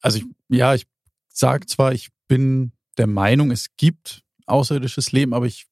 also ich, ja, ich sage zwar, ich bin der Meinung, es gibt außerirdisches Leben, aber ich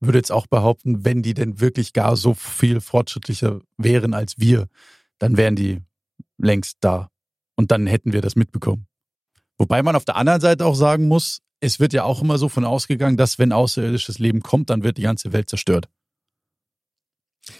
würde jetzt auch behaupten, wenn die denn wirklich gar so viel fortschrittlicher wären als wir, dann wären die längst da. Und dann hätten wir das mitbekommen. Wobei man auf der anderen Seite auch sagen muss, es wird ja auch immer so von ausgegangen, dass wenn außerirdisches Leben kommt, dann wird die ganze Welt zerstört.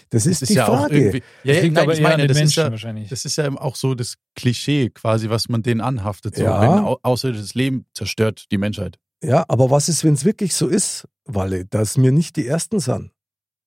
Das ist, Das die ja Frage. Ja, Das ja, nein, aber ich meine, das ist Menschen ja, wahrscheinlich. das ist ja auch so das Klischee quasi, was man denen anhaftet. So, Ja. Wenn au außerirdisches Leben zerstört die Menschheit. Ja, aber was ist, wenn es wirklich so ist, Walle, dass wir nicht die Ersten sind,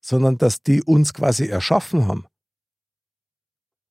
sondern dass die uns quasi erschaffen haben?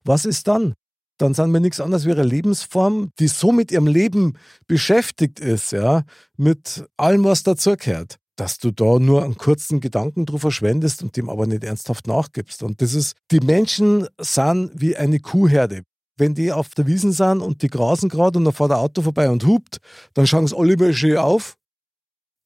Was ist dann? Dann sind wir nichts anderes wie eine Lebensform, die so mit ihrem Leben beschäftigt ist, ja, mit allem, was dazugehört, dass du da nur einen kurzen Gedanken drüber verschwendest und dem aber nicht ernsthaft nachgibst. Und das ist, die Menschen sind wie eine Kuhherde. Wenn die auf der Wiesen sind und die grasen gerade und dann fährt ein Auto vorbei und hupt, dann schauen sie alle mal schön auf,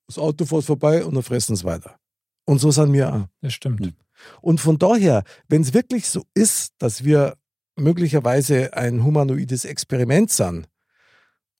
das Auto fährt vorbei und dann fressen sie weiter. Und so sind wir auch. Das stimmt. Und von daher, wenn es wirklich so ist, dass wir möglicherweise ein humanoides Experiment sind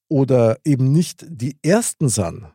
oder eben nicht die Ersten sind,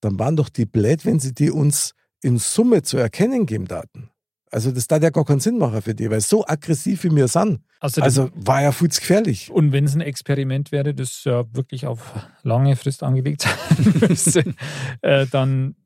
dann waren doch die blöd, wenn sie die uns in Summe zu erkennen geben Daten. Also das darf ja gar keinen Sinn machen für die, weil so aggressiv wie wir sind, Außerdem, also war ja viel zu gefährlich. und wenn es ein Experiment wäre, das ja wirklich auf lange Frist angelegt sein müsste, äh, dann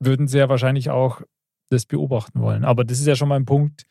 würden sie ja wahrscheinlich auch das beobachten wollen. Aber das ist ja schon mal ein Punkt,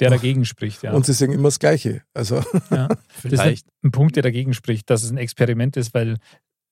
der dagegen spricht. Ja. Und sie sagen immer das Gleiche. Also ja. Das ist Vielleicht. ein Punkt, der dagegen spricht, dass es ein Experiment ist, weil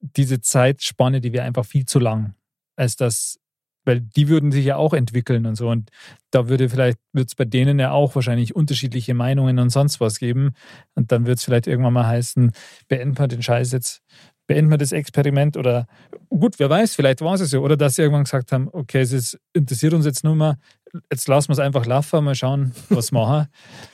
diese Zeitspanne, die wäre einfach viel zu lang, als das, weil die würden sich ja auch entwickeln und so. Und da würde vielleicht, wird es bei denen ja auch wahrscheinlich unterschiedliche Meinungen und sonst was geben. Und dann wird es vielleicht irgendwann mal heißen, beenden wir den Scheiß jetzt, beenden wir das Experiment oder gut, wer weiß, vielleicht war es so. Oder dass sie irgendwann gesagt haben, okay, es ist, interessiert uns jetzt nur mal, jetzt lassen wir es einfach laufen, mal schauen, was machen.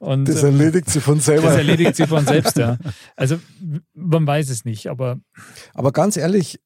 Und, das ähm, erledigt sie von selber. das erledigt sie von selbst, ja. Also man weiß es nicht, aber Aber ganz ehrlich,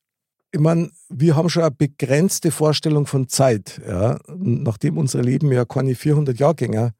ich meine, wir haben schon eine begrenzte Vorstellung von Zeit, ja, nachdem unsere Leben ja keine 400 Jahrgänger.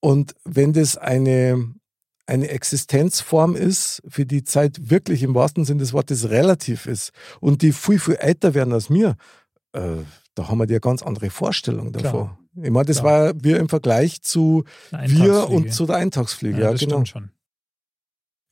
Und wenn das eine, eine Existenzform ist, für die Zeit wirklich im wahrsten Sinne des Wortes relativ ist und die viel, viel älter werden als mir, äh, da haben wir ja ganz andere Vorstellung davon. Klar. Ich meine, das Klar. war wir im Vergleich zu Eine wir und zu der Eintagsfliege. ja, Ja, das genau. stimmt schon.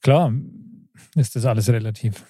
Klar ist das alles relativ.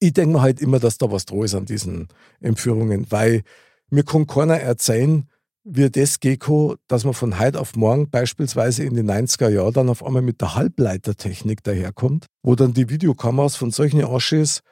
ich denke mir halt immer, dass da was dran ist an diesen Entführungen, weil mir kann keiner erzählen, wie das Gecko, dass man von heute auf morgen beispielsweise in den 90er Jahren dann auf einmal mit der Halbleitertechnik daherkommt, wo dann die Videokameras von solchen Aschis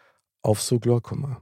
auf so klar kommen.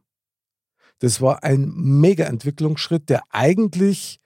Das war ein mega Entwicklungsschritt, der eigentlich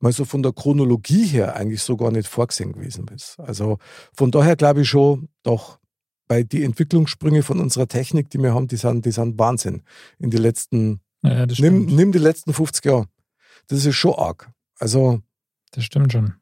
mal so von der Chronologie her eigentlich so gar nicht vorgesehen gewesen ist. Also von daher glaube ich schon, doch, weil die Entwicklungssprünge von unserer Technik, die wir haben, die sind, die sind Wahnsinn. In die letzten, Ja, nimm, nimm die letzten 50 Jahre. Das ist schon arg. Also, Das stimmt schon.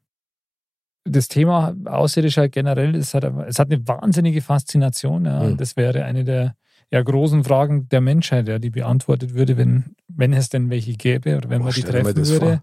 Das Thema Außerirdischer generell, es hat, es hat eine wahnsinnige Faszination. Ja. Mhm. Das wäre eine der ja, großen Fragen der Menschheit, ja, die beantwortet würde, wenn, wenn es denn welche gäbe oder wenn Boah, man die treffen würde. vor.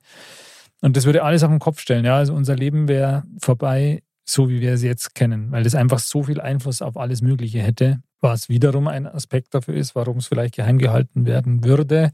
Und das würde alles auf den Kopf stellen. Ja. Also unser Leben wäre vorbei, so wie wir es jetzt kennen, weil das einfach so viel Einfluss auf alles Mögliche hätte, was wiederum ein Aspekt dafür ist, warum es vielleicht geheim gehalten werden würde,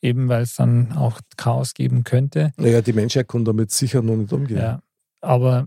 eben weil es dann auch Chaos geben könnte. naja, die Menschheit kann damit sicher noch nicht umgehen. Ja, aber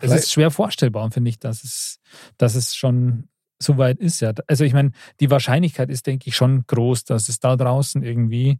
es ist schwer vorstellbar, finde ich, dass es, dass es schon so weit ist. Ja. Also ich meine, die Wahrscheinlichkeit ist, denke ich, schon groß, dass es da draußen irgendwie,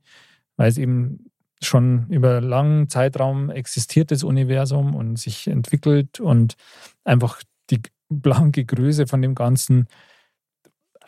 weil es eben schon über langen Zeitraum existiert, das Universum und sich entwickelt und einfach die blanke Größe von dem Ganzen,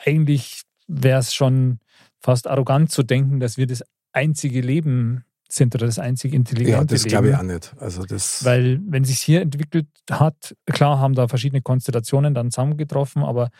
eigentlich wäre es schon fast arrogant zu denken, dass wir das einzige Leben sind oder das einzige intelligente Ja, das glaube ich auch nicht. Also das, Weil, wenn sich hier entwickelt hat, klar haben da verschiedene Konstellationen dann zusammengetroffen, aber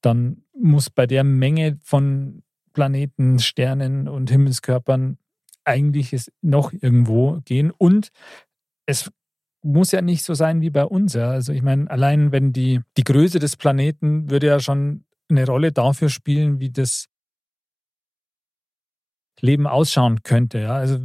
dann muss bei der Menge von Planeten, Sternen und Himmelskörpern eigentlich es noch irgendwo gehen. Und es muss ja nicht so sein wie bei uns. Ja. Also ich meine, allein wenn die, die Größe des Planeten würde ja schon eine Rolle dafür spielen, wie das Leben ausschauen könnte. Ja. Also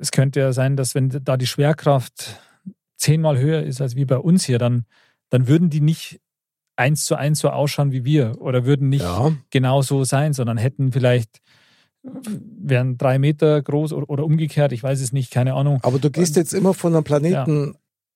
es könnte ja sein, dass wenn da die Schwerkraft zehnmal höher ist als wie bei uns hier, dann, dann würden die nicht eins zu eins so ausschauen wie wir oder würden nicht ja, genau so sein, sondern hätten vielleicht, wären drei Meter groß oder, oder umgekehrt, ich weiß es nicht, keine Ahnung. aber du gehst jetzt immer von einem Planeten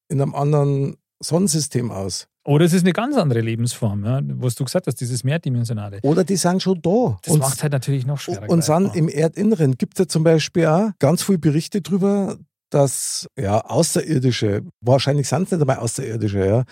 in einem anderen Sonnensystem aus. Oder es ist eine ganz andere Lebensform, ja, was du gesagt hast, dieses Mehrdimensionale. Oder die sind schon da. Das Und- macht halt natürlich noch schwerer. Und dann greifbar. im Erdinneren gibt es ja zum Beispiel auch ganz viele Berichte darüber, dass ja Außerirdische, wahrscheinlich sind es nicht einmal Außerirdische, ja,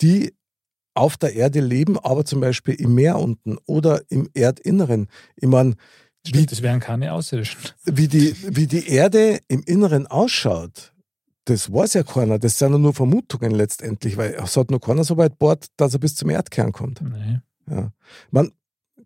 die auf der Erde leben, aber zum Beispiel im Meer unten oder im Erdinneren. Ich meine, wie, das wären keine Außerirdischen. wie, die, wie die Erde im Inneren ausschaut, das weiß ja keiner. Das sind ja nur Vermutungen letztendlich, weil es hat noch keiner so weit bohrt, dass er bis zum Erdkern kommt. Nee. Ja. Man,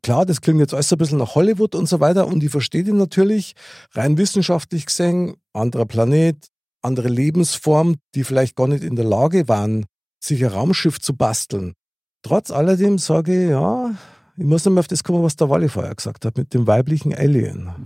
klar, das klingt jetzt alles ein bisschen nach Hollywood und so weiter und ich verstehe die natürlich, rein wissenschaftlich gesehen, anderer Planet, andere Lebensform, die vielleicht gar nicht in der Lage waren, sich ein Raumschiff zu basteln. Trotz alledem sage ich, ja, ich muss nochmal auf das kommen, was der Wally vorher gesagt hat, mit dem weiblichen Alien.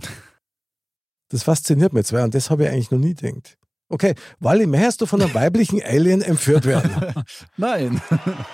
Das fasziniert mich weil an das habe ich eigentlich noch nie gedacht. Okay, Wally, möchtest du von einem weiblichen Alien entführt werden? Nein.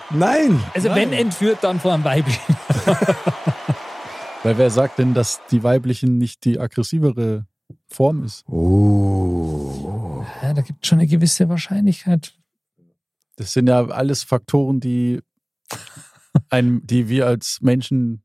Nein! Also wenn entführt, dann vor einem Weibchen. Weil wer sagt denn, dass die weiblichen nicht die aggressivere Form ist? Oh. Ja, da gibt es schon eine gewisse Wahrscheinlichkeit. Das sind ja alles Faktoren, die, einem, die wir als Menschen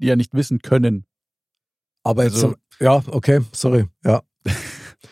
ja nicht wissen können. Aber jetzt, Also- ja, okay, sorry, ja,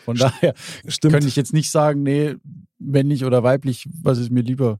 Von daher stimmt. könnte ich jetzt nicht sagen, nee, männlich oder weiblich, was ist mir lieber?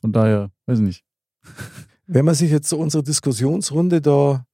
Von daher, weiß ich nicht. Wenn man sich jetzt so unsere Diskussionsrunde da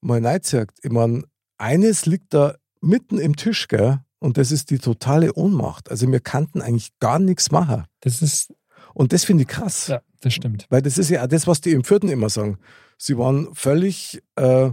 mal neizigt, ich meine, eines liegt da mitten im Tisch, gell? Und das ist die totale Ohnmacht. Also wir kannten eigentlich gar nichts machen. Das ist, Und das finde ich krass. ja, das stimmt. Weil das ist ja auch das, was die Empfürten immer sagen. Sie waren völlig äh,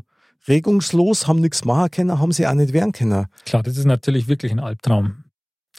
regungslos, haben nichts machen können, haben sie auch nicht wehren können. Klar, das ist natürlich wirklich ein Albtraum.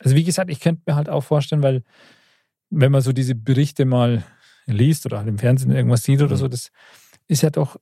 Also wie gesagt, ich könnte mir halt auch vorstellen, weil wenn man so diese Berichte mal liest oder halt im Fernsehen irgendwas sieht oder Mhm. so, das ist ja doch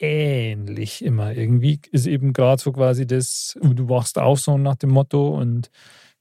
ähnlich immer. Irgendwie ist eben gerade so quasi das, du wachst auf so nach dem Motto und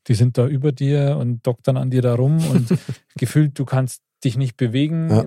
die sind da über dir und doktern an dir da rum und gefühlt, du kannst dich nicht bewegen, Ja.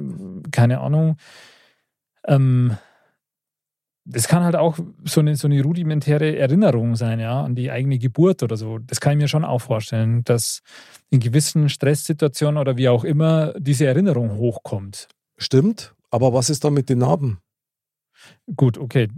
keine Ahnung. Ähm, das kann halt auch so eine, so eine rudimentäre Erinnerung sein, ja, an die eigene Geburt oder so. Das kann ich mir schon auch vorstellen, dass in gewissen Stresssituationen oder wie auch immer diese Erinnerung hochkommt. Stimmt, aber was ist da mit den Narben? Gut, okay.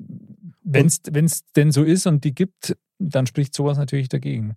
Wenn es denn so ist und die gibt, dann spricht sowas natürlich dagegen.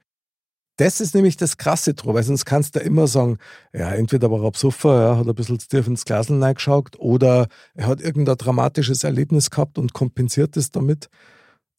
Das ist nämlich das Krasse dran, weil sonst kannst du immer sagen, ja, entweder war er besoffen, ja, hat ein bisschen zu tief ins Glas reingeschaut oder er hat irgendein dramatisches Erlebnis gehabt und kompensiert es damit.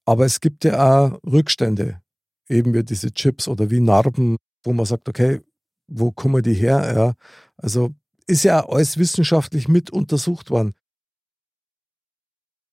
Aber es gibt ja auch Rückstände, eben wie diese Chips oder wie Narben, wo man sagt, okay, wo kommen die her? Ja, also ist ja alles wissenschaftlich mit untersucht worden.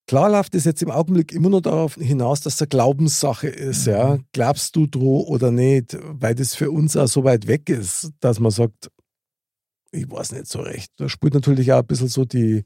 Klar läuft es jetzt im Augenblick immer nur darauf hinaus, dass es eine Glaubenssache ist. Ja? Glaubst du droh oder nicht? Weil das für uns auch so weit weg ist, dass man sagt, ich weiß nicht so recht. Da spielt natürlich auch ein bisschen so die,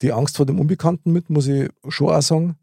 die Angst vor dem Unbekannten mit, muss ich schon auch sagen.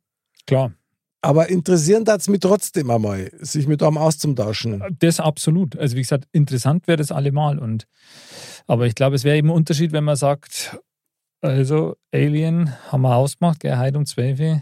Klar, Aber interessieren darf es mich trotzdem einmal, sich mit einem auszutauschen. das absolut. Also wie gesagt, interessant wäre das allemal. Und, aber ich glaube, es wäre eben ein Unterschied, wenn man sagt, also Alien haben wir ausgemacht, gell, heute um 12 Uhr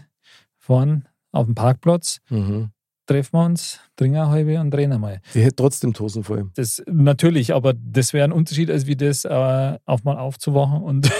vorn auf dem Parkplatz, Mhm. treffen wir uns, trinken eine halbe und drehen einmal. Die hätte trotzdem die Hosen voll. Das natürlich, aber das wäre ein Unterschied, als wie das äh, auf mal aufzuwachen und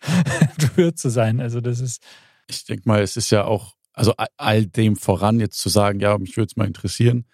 berührt zu sein. Also das ist Ich denke mal, es ist ja auch, also all- all dem voran jetzt zu sagen, ja, mich würde es mal interessieren.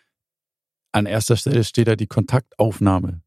An erster Stelle steht da die Kontaktaufnahme.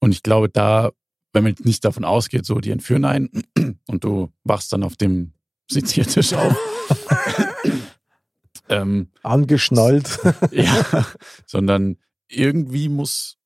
Und ich glaube, da, wenn man jetzt nicht davon ausgeht, so, die entführen einen und du wachst dann auf dem Seziertisch auf. ähm, Angeschnallt. ja, sondern irgendwie muss,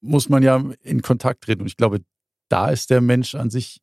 muss man ja in Kontakt treten. Und ich glaube, da ist der Mensch an sich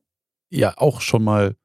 ja auch schon mal,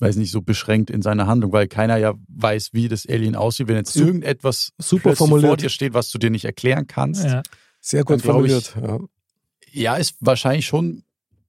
weiß nicht, so beschränkt in seiner Handlung, weil keiner ja weiß, wie das Alien aussieht. Wenn jetzt irgendetwas super plötzlich vor formuliert. dir steht, was du dir nicht erklären kannst, ja, Sehr gut glaub ich- formuliert. Ja. Ja, ist wahrscheinlich schon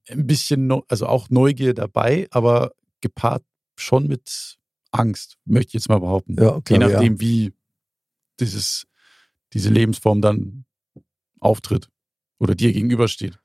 ein bisschen, also auch Neugier dabei, aber gepaart schon mit Angst, möchte ich jetzt mal behaupten. Ja, Je glaube, ja. nachdem, wie dieses, diese Lebensform dann auftritt oder dir gegenübersteht.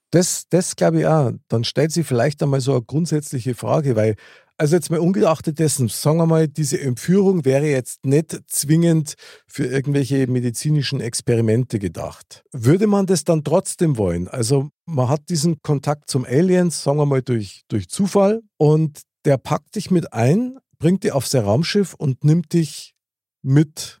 Das, das glaube ich auch. Dann stellt sich vielleicht einmal so eine grundsätzliche Frage, weil, also jetzt mal ungeachtet dessen, sagen wir mal, diese Entführung wäre jetzt nicht zwingend für irgendwelche medizinischen Experimente gedacht. Würde man das dann trotzdem wollen? Also man hat diesen Kontakt zum Aliens, sagen wir mal, durch, durch Zufall und der packt dich mit ein, bringt dich auf sein Raumschiff und nimmt dich mit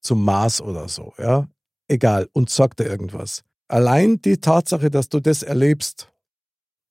zum Mars oder so, ja? Egal, und sagt dir irgendwas allein die Tatsache, dass du das erlebst,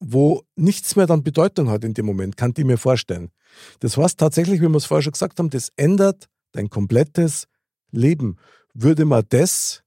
wo nichts mehr dann Bedeutung hat in dem Moment, kann ich mir vorstellen. Das heißt tatsächlich, wie wir es vorher schon gesagt haben, das ändert dein komplettes Leben. Würde man das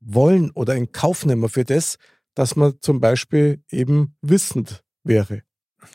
wollen oder in Kauf nehmen für das, dass man zum Beispiel eben wissend wäre?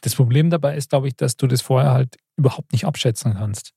das Problem dabei ist, glaube ich, dass du das vorher halt überhaupt nicht abschätzen kannst.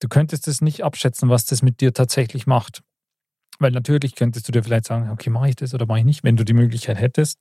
Du könntest es nicht abschätzen, was das mit dir tatsächlich macht. Weil natürlich könntest du dir vielleicht sagen, okay, mache ich das oder mache ich nicht, wenn du die Möglichkeit hättest.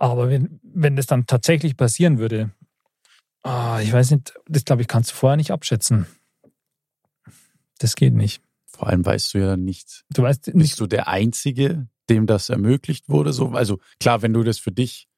Aber wenn, wenn das dann tatsächlich passieren würde, ah, ich weiß nicht, das glaube ich, kannst du vorher nicht abschätzen. Das geht nicht. Vor allem weißt du ja dann nicht, Du weißt bist nicht, du der Einzige, dem das ermöglicht wurde. So, also klar, wenn du das für dich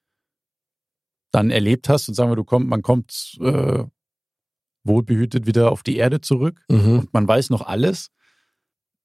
dann erlebt hast und sagen wir, du kommst, man kommt äh, wohlbehütet wieder auf die Erde zurück und man weiß noch alles.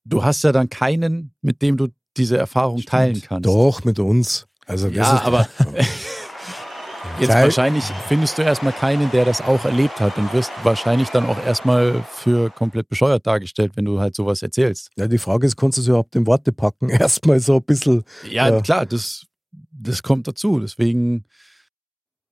Du hast ja dann keinen, mit dem du diese Erfahrung teilen kannst. Doch, mit uns. Also Ja, aber jetzt Geil. wahrscheinlich findest du erstmal keinen, der das auch erlebt hat und wirst wahrscheinlich dann auch erstmal für komplett bescheuert dargestellt, wenn du halt sowas erzählst. ja, die Frage ist, kannst du es überhaupt in Worte packen? Erstmal so ein bisschen. Ja, Ja. klar, das, das kommt dazu. Deswegen,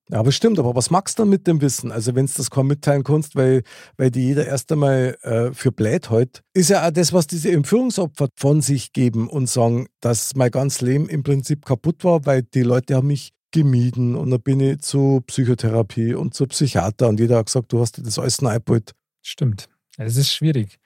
Ja, aber stimmt, aber was magst du dann mit dem Wissen? Also wenn du das kaum mitteilen kannst, weil, weil die jeder erst einmal äh, für blöd hält, ist ja auch das, was diese Entführungsopfer von sich geben und sagen, dass mein ganzes Leben im Prinzip kaputt war, weil die Leute haben mich gemieden und dann bin ich zu Psychotherapie und zu Psychiater und jeder hat gesagt, du hast dir das alles eingebaut. Stimmt. Das ist schwierig.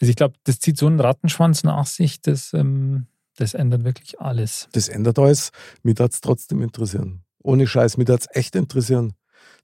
Also ich glaube, das zieht so einen Rattenschwanz nach sich, das, ähm, das ändert wirklich alles. Das ändert alles. Mich darf es trotzdem interessieren. Ohne Scheiß, mich darf es echt interessieren.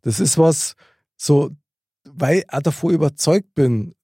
Das ist was, so, weil ich davor überzeugt bin,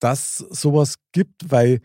dass sowas gibt, weil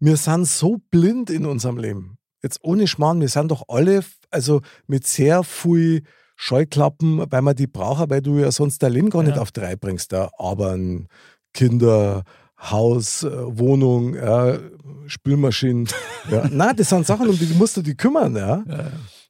wir sind so blind in unserem Leben. Jetzt ohne Schmarrn, wir sind doch alle, also mit sehr viel Scheuklappen, weil man die brauchen, weil du ja sonst dein Leben gar nicht Ja. auf drei bringst. Da Arbeiten, Kinder, Haus, äh, Wohnung, ja, Spülmaschinen. ja. Nein, das sind Sachen, um die musst du dich kümmern, ja.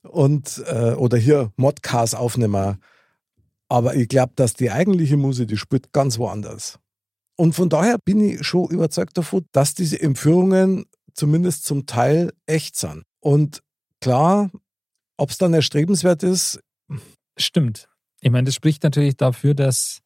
Und, äh, oder hier Modcast aufnehmen. Aber ich glaube, dass die eigentliche Musik, die spielt ganz woanders. Und von daher bin ich schon überzeugt davon, dass diese Entführungen zumindest zum Teil echt sind. Und klar, ob es dann erstrebenswert ist, Stimmt. Ich meine, das spricht natürlich dafür, dass,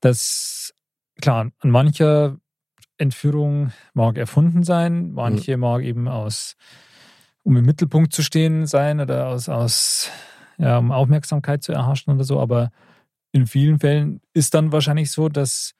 dass klar, an mancher Entführung mag erfunden sein, manche mag eben aus, um im Mittelpunkt zu stehen sein oder aus, aus ja, um Aufmerksamkeit zu erhaschen oder so, aber in vielen Fällen ist dann wahrscheinlich so, dass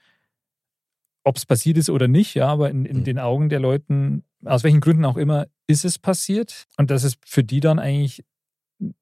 ob es passiert ist oder nicht, ja, aber in, in Mhm. den Augen der Leuten, aus welchen Gründen auch immer, ist es passiert und dass es für die dann eigentlich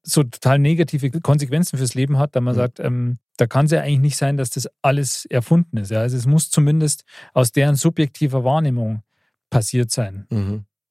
so total negative Konsequenzen fürs Leben hat, da man Mhm. sagt, ähm, da kann es ja eigentlich nicht sein, dass das alles erfunden ist. Ja? Also es muss zumindest aus deren subjektiver Wahrnehmung passiert sein.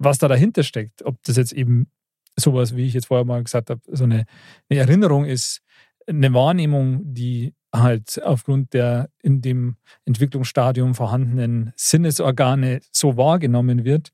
Was da dahinter steckt, ob das jetzt eben sowas, wie ich jetzt vorher mal gesagt habe, so eine, eine Erinnerung ist, eine Wahrnehmung, die halt aufgrund der in dem Entwicklungsstadium vorhandenen Sinnesorgane so wahrgenommen wird,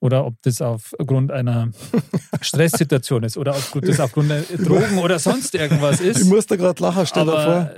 oder ob das aufgrund einer Stresssituation ist oder ob das aufgrund der Drogen oder sonst irgendwas ich ist. muss da gerade lachen, stell dir vor,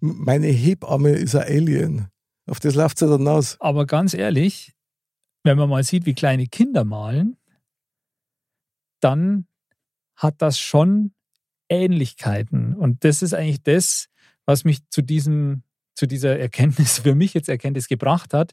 meine Hebamme ist ein Alien. Auf das läuft sie dann aus. aber ganz ehrlich, wenn man mal sieht, wie kleine Kinder malen, dann hat das schon Ähnlichkeiten. Und das ist eigentlich das, was mich zu diesem zu dieser Erkenntnis, für mich jetzt Erkenntnis gebracht hat,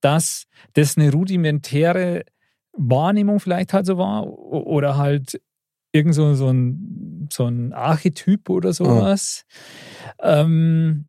dass das eine rudimentäre Wahrnehmung vielleicht halt so war oder halt irgend so, so, ein, so ein Archetyp oder sowas. Ähm,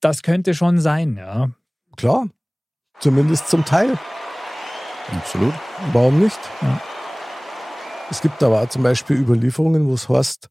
das könnte schon sein, ja. Klar, zumindest zum Teil. Absolut. Warum nicht? Ja. Es gibt aber auch zum Beispiel Überlieferungen, wo es heißt,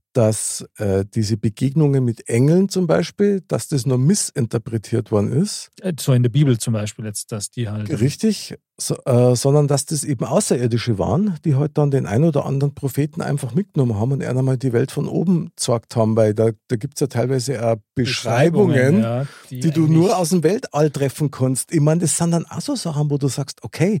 dass äh, diese Begegnungen mit Engeln zum Beispiel, dass das nur missinterpretiert worden ist. Äh, So in der Bibel zum Beispiel jetzt, dass die halt. Richtig, so, äh, sondern dass das eben Außerirdische waren, die halt dann den einen oder anderen Propheten einfach mitgenommen haben und er einmal die Welt von oben gezeigt haben, weil da, da gibt es ja teilweise auch Beschreibungen, ja, die du eigentlich- nur aus dem Weltall treffen kannst. Ich meine, das sind dann auch so Sachen, wo du sagst, okay,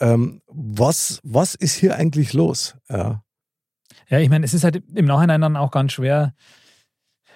ähm, was, was ist hier eigentlich los? Ja. Ja, ich meine, es ist halt im Nachhinein dann auch ganz schwer,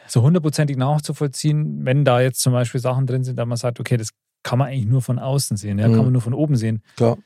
so hundertprozentig nachzuvollziehen, wenn da jetzt zum Beispiel Sachen drin sind, da man sagt, okay, das kann man eigentlich nur von außen sehen, ja, Mhm. kann man nur von oben sehen. Klar.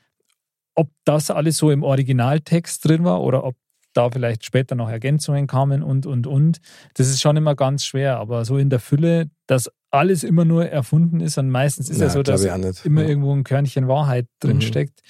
Ob das alles so im Originaltext drin war oder ob da vielleicht später noch Ergänzungen kamen und, und, und, das ist schon immer ganz schwer. Aber so in der Fülle, dass alles immer nur erfunden ist und meistens ist ja, Ja, so, dass immer Ja. irgendwo ein Körnchen Wahrheit drin Mhm. steckt.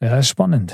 Ja, ist spannend.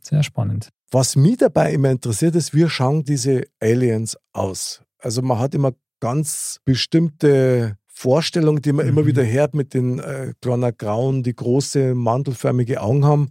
Sehr spannend. Was mich dabei immer interessiert, ist, wie schauen diese Aliens aus? Also man hat immer ganz bestimmte Vorstellungen, die man immer Mhm. wieder hört mit den äh, kleinen Grauen, die große mantelförmige Augen haben.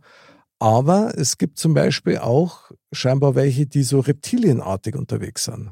Aber es gibt zum Beispiel auch scheinbar welche, die so reptilienartig unterwegs sind.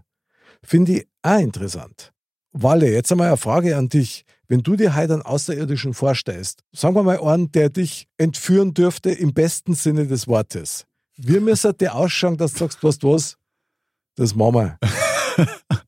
Finde ich auch interessant. Walle, jetzt einmal eine Frage an dich. Wenn du dir heute einen Außerirdischen vorstellst, sagen wir mal einen, der dich entführen dürfte im besten Sinne des Wortes. Wie müsste der ausschauen, dass du sagst, weißt du was, das machen wir.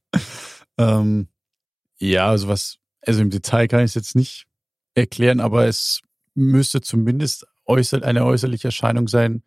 Ähm, ja, also was, also im Detail kann ich es jetzt nicht erklären, aber es müsste zumindest äußer, eine äußerliche Erscheinung sein,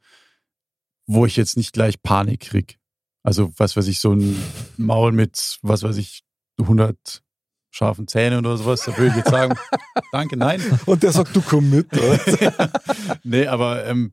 wo ich jetzt nicht gleich Panik krieg. Also was weiß ich, so ein Maul mit, was weiß ich, 100 scharfen Zähnen oder sowas, da würde ich jetzt sagen, danke, nein. Und der sagt, du komm mit. Nee, aber ähm,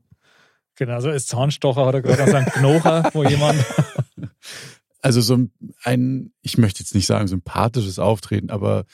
Genau, so als Zahnstocher hat er gerade an seinem Knochen, wo jemand. also so ein, ich möchte jetzt nicht sagen sympathisches Auftreten, aber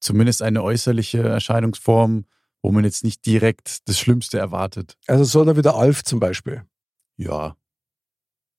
zumindest eine äußerliche Erscheinungsform, wo man jetzt nicht direkt das Schlimmste erwartet. Also so einer wie der Alf zum Beispiel. Ja,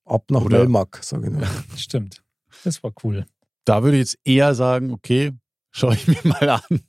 Ab nach Oder- Wellmark, sage ich nur. Stimmt. Das war cool. da würde ich jetzt eher sagen, okay, schaue ich mir mal an.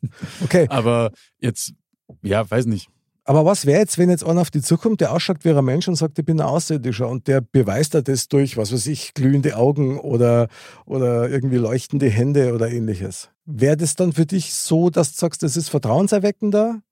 Okay, Aber jetzt, ja, weiß nicht. Aber was wäre jetzt, wenn jetzt einer auf die zukommt, der ausschaut wie ein Mensch und sagt, ich bin ein Außerirdischer und der beweist das durch, was weiß ich, glühende Augen oder, oder irgendwie leuchtende Hände oder ähnliches. Wäre das dann für dich so, dass du sagst, das ist vertrauenserweckender,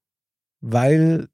weil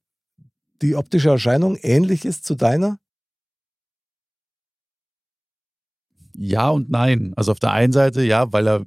die optische Erscheinung ähnlich ist zu deiner? Ja und nein. Also auf der einen Seite, ja, weil er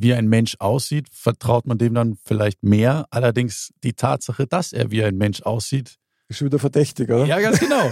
wie ein Mensch aussieht, vertraut man dem dann vielleicht mehr. Allerdings die Tatsache, dass er wie ein Mensch aussieht. Ist schon wieder verdächtig, oder? Ja, ganz genau.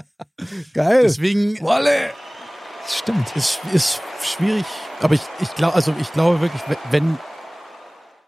Geil. Deswegen Wolle! Stimmt. ist, ist schwierig. Aber ich, ich glaube, also ich glaube wirklich, wenn,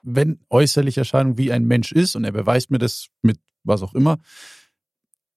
wenn äußerliche Erscheinung wie ein Mensch ist und er beweist mir das mit was auch immer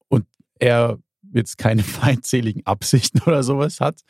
und er jetzt keine feindseligen Absichten oder sowas hat,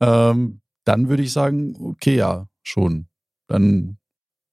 ähm, dann würde ich sagen, okay, ja, schon. Dann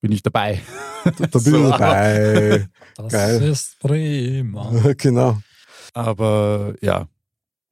bin ich dabei. Da bin ich So, dabei. Das Geil. ist prima. genau. Aber ja,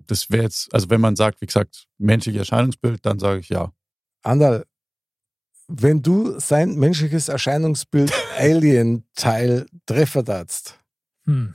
das wäre jetzt, also wenn man sagt, wie gesagt, menschliches Erscheinungsbild, dann sage ich ja. Andal, wenn du sein menschliches Erscheinungsbild Alien-Teil treffen darfst, Hm.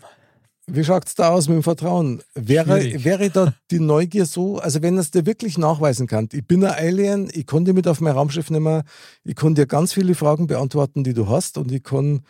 Wie schaut es da aus mit dem Vertrauen? Wäre, Schwierig. wäre da die Neugier so, also wenn es dir wirklich nachweisen kann, ich bin ein Alien, ich dich mit auf mein Raumschiff nehmen, ich kann dir ganz viele Fragen beantworten, die du hast und ich kann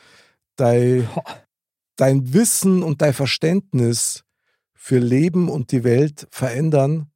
dein, dein Wissen und dein Verständnis für Leben und die Welt verändern,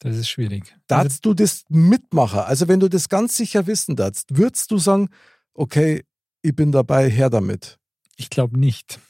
Das ist schwierig. Also, Darfst du das mitmachen? Also wenn du das ganz sicher wissen darfst, würdest du sagen, okay, ich bin dabei, her damit. ich glaube nicht.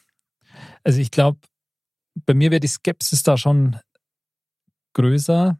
Also ich glaube, bei mir wäre die Skepsis da schon größer.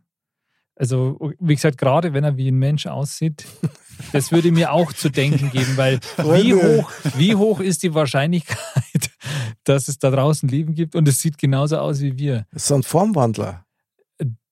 Also, wie gesagt, gerade wenn er wie ein Mensch aussieht, das würde mir auch zu denken geben, weil wie hoch, wie hoch ist die Wahrscheinlichkeit, dass es da draußen Leben gibt und es sieht genauso aus wie wir? Das ist ein Formwandler.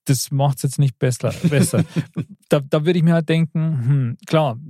das macht es jetzt nicht besser. besser. da, da würde ich mir halt denken, hm, klar,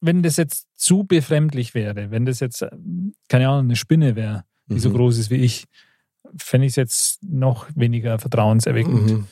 wenn das jetzt zu befremdlich wäre, wenn das jetzt, äh, keine Ahnung, eine Spinne wäre, die so Mhm. groß ist wie ich, fände ich es jetzt noch weniger vertrauenserweckend. Mhm.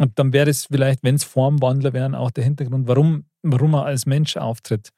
Und dann wäre es vielleicht, wenn es Formwandler wären, auch der Hintergrund, warum, warum er als Mensch auftritt.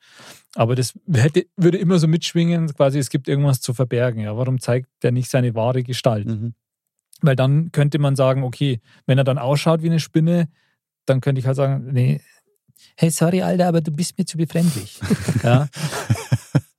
Aber das hätte, würde immer so mitschwingen, quasi, es gibt irgendwas zu verbergen. Ja, warum zeigt er nicht seine wahre Gestalt? Mhm. Weil dann könnte man sagen, okay, wenn er dann ausschaut wie eine Spinne, dann könnte ich halt sagen, nee, hey, sorry, Alter, aber du bist mir zu befremdlich. ja.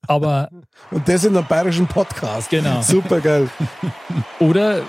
Aber, Und das in einem bayerischen Podcast. Genau. Super geil. oder,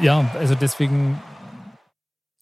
ja, also deswegen,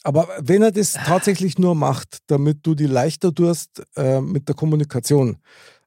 Aber wenn er das tatsächlich nur macht, damit du die leichter tust äh, mit der Kommunikation,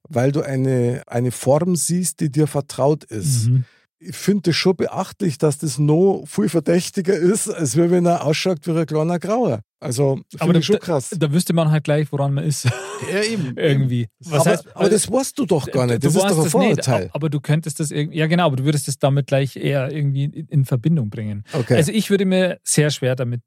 weil du eine, eine Form siehst, die dir vertraut ist. mhm. Ich finde es schon beachtlich, dass das noch viel verdächtiger ist, als wenn er ausschaut wie ein kleiner Grauer. Also aber da, ich schon krass. da wüsste man halt gleich, woran man ist. Ja, eben. Irgendwie. Aber, heißt, aber das weißt du doch gar nicht. Das du ist doch ein das Vorurteil. Nicht, aber du könntest das irgendwie, ja genau, aber du würdest es damit gleich eher irgendwie in in Verbindung bringen. Okay. Also ich würde mir sehr schwer damit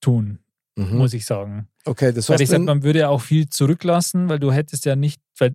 tun, mhm. muss ich sagen. Okay, das Weil heißt, ich sage, wenn, man würde ja auch viel zurücklassen, weil du hättest ja nicht, weil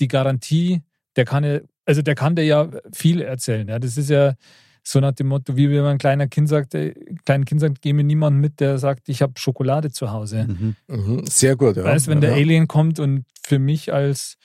die Garantie, der kann ja, also der kann dir ja viel erzählen. Ja. Das ist ja so nach dem Motto, wie wenn man ein kleiner Kind sagt, äh, kleinen Kind sagt, geh mir niemand mit, der sagt, ich habe Schokolade zu Hause. Mhm. mhm, sehr gut. Ja. Weißt, wenn ja, der ja. Alien kommt und für mich als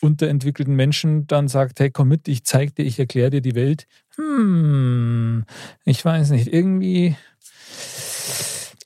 unterentwickelten Menschen dann sagt, hey, komm mit, ich zeig dir, ich erkläre dir die Welt. Hm, ich weiß nicht, irgendwie.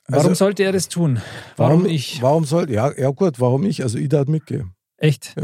Warum Also- sollte er das tun? Warum, warum ich? Warum soll, ja, ja gut, warum ich? Also ich darf mitgehen. Echt?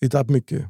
Ich darf mitgehen.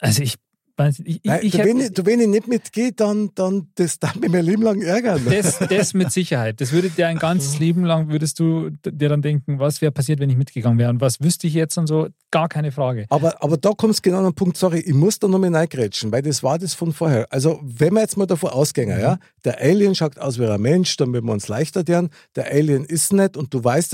Also ich weiß nicht, ich, Nein, ich, ich wenn, ich, wenn ich nicht mitgehe, dann, dann das darf mich mein Leben lang ärgern. das, das mit Sicherheit. Das würde dir ein ganzes Leben lang, würdest du dir dann denken, was wäre passiert, wenn ich mitgegangen wäre und was wüsste ich jetzt und so, gar keine Frage. Aber, aber da kommt es genau an den Punkt, sorry, ich muss da nochmal reingrätschen, weil das war das von vorher. Also, wenn wir jetzt mal davon ausgehen, Mhm. ja, der Alien schaut aus wie ein Mensch, damit wir uns leichter deren. Der Alien ist nicht und du weißt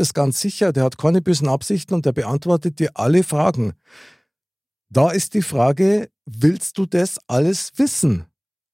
es ganz sicher, der hat keine bösen Absichten und der beantwortet dir alle Fragen. Da ist die Frage, willst du das alles wissen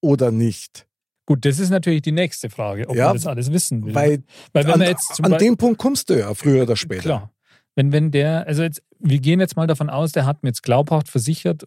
oder nicht? Gut, das ist natürlich die nächste Frage, ob Ja, man das alles wissen will. Weil Weil wenn an, jetzt an Beispiel- dem Punkt kommst du ja früher oder später. Klar. Wenn, wenn der, also jetzt, wir gehen jetzt mal davon aus, der hat mir jetzt glaubhaft versichert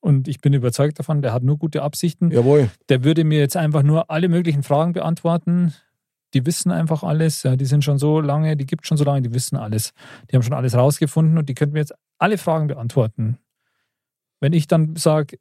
und ich bin überzeugt davon, der hat nur gute Absichten. Jawohl. Der würde mir jetzt einfach nur alle möglichen Fragen beantworten. Die wissen einfach alles. Ja, die sind schon so lange, die gibt schon so lange, die wissen alles. Die haben schon alles rausgefunden und die könnten mir jetzt alle Fragen beantworten. Wenn ich dann sage,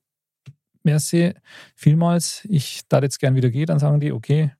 merci, vielmals, ich da jetzt gern wieder gehe, dann sagen die, okay,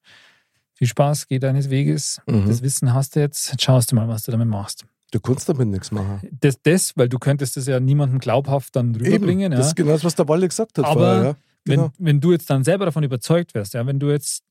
viel Spaß, geh deines Weges, Mhm. das Wissen hast du jetzt, jetzt schaust du mal, was du damit machst. Du kannst damit nichts machen. Das, das, weil du könntest das ja niemandem glaubhaft dann rüberbringen. Das ja. ist genau das, was der Walle gesagt hat Aber vorher. Ja. Genau. wenn, wenn du jetzt dann selber davon überzeugt wärst, ja, wenn du jetzt,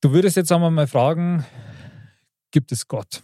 du würdest jetzt wir mal fragen, gibt es Gott?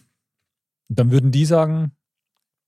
Und dann würden die sagen,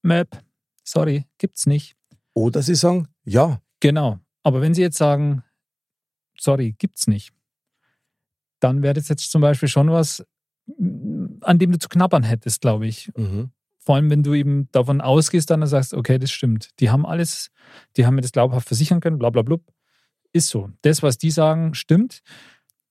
Map, sorry, gibt's nicht. Oder sie sagen, ja, Genau. Aber wenn sie jetzt sagen, sorry, gibt's nicht, dann wäre das jetzt zum Beispiel schon was, an dem du zu knabbern hättest, glaube ich. mhm. Vor allem, wenn du eben davon ausgehst, dann sagst, okay, das stimmt. Die haben alles, die haben mir das glaubhaft versichern können, bla bla blub. Ist so. Das, was die sagen, stimmt.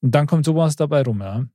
Und dann kommt sowas dabei rum, ja.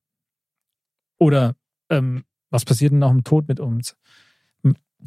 Oder ähm, was passiert denn nach dem Tod mit uns?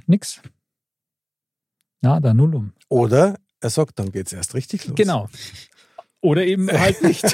Nix. Nada, nullum. Oder er sagt, dann geht's erst richtig los. Genau. Oder eben halt nicht.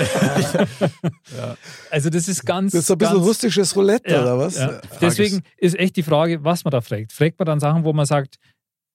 Also das ist ganz. Das ist ein bisschen ganz, russisches Roulette, Ja, oder was? ja. Deswegen ist echt die Frage, was man da fragt. Fragt man dann Sachen, wo man sagt,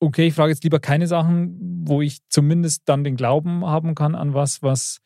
okay, ich frage jetzt lieber keine Sachen, wo ich zumindest dann den Glauben haben kann an was, was,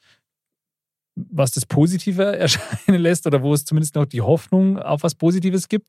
was das Positive erscheinen lässt oder wo es zumindest noch die Hoffnung auf was Positives gibt.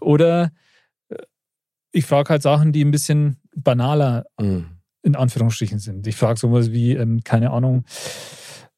Oder ich frage halt Sachen, die ein bisschen banaler Mhm. in Anführungsstrichen sind. Ich frage sowas wie, ähm, keine Ahnung,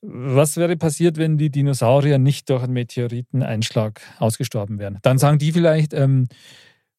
was wäre passiert, wenn die Dinosaurier nicht durch einen Meteoriteneinschlag ausgestorben wären? Dann sagen die vielleicht, ähm,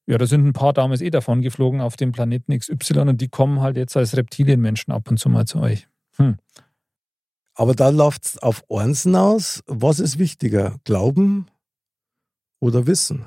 ja, da sind ein paar damals eh davon geflogen auf dem Planeten XY und die kommen halt jetzt als Reptilienmenschen ab und zu mal zu euch. Hm. Aber da läuft es auf eins hinaus. Was ist wichtiger? Glauben oder Wissen?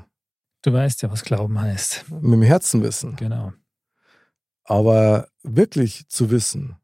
Du weißt ja, was Glauben heißt. Mit dem Herzen wissen. Genau. Aber wirklich zu wissen.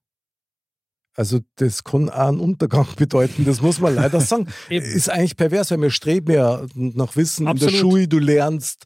Also das kann auch einen Untergang bedeuten, das muss man leider sagen. Ist eigentlich pervers, weil wir streben ja nach Wissen in Absolut. der Schule, du lernst,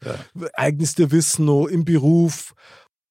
eignest dir Wissen noch im Beruf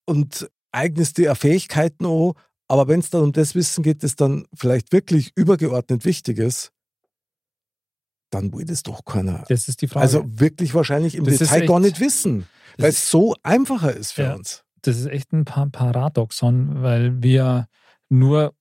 und eignest dir auch Fähigkeiten noch. Aber wenn es dann um das Wissen geht, das dann vielleicht wirklich übergeordnet wichtig ist, dann will das doch keiner. Das ist die Frage. Also wirklich wahrscheinlich im Das Detail gar nicht wissen, weil es so einfacher ist für Ja. uns. das ist echt ein Pa- Paradoxon, weil wir nur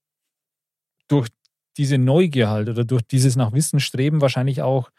durch diese Neugier halt oder durch dieses nach Wissen streben wahrscheinlich auch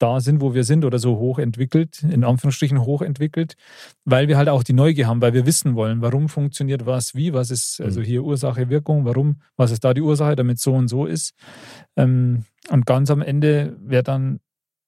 da sind, wo wir sind oder so hochentwickelt, in Anführungsstrichen hochentwickelt, weil wir halt auch die Neugier haben, weil wir wissen wollen, warum funktioniert was, wie, was ist also hier Ursache, Wirkung, warum, was ist da die Ursache, damit so und so ist. Ähm, und ganz am Ende wäre dann,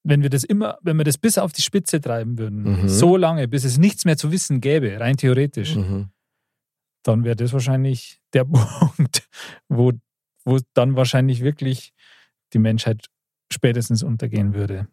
wenn wir das immer, wenn wir das bis auf die Spitze treiben würden, Mhm. so lange, bis es nichts mehr zu wissen gäbe, rein theoretisch, Mhm. dann wäre das wahrscheinlich der Punkt, wo, wo dann wahrscheinlich wirklich die Menschheit spätestens untergehen würde.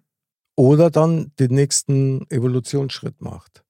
Oder dann den nächsten Evolutionsschritt macht.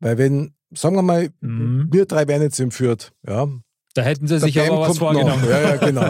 Weil wenn, sagen wir mal, Mhm. wir drei werden jetzt entführt, ja. Da hätten sie sich aber was kommt noch. vorgenommen. Ja, ja, genau.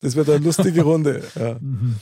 Das wird eine lustige Runde. Ja. Mhm.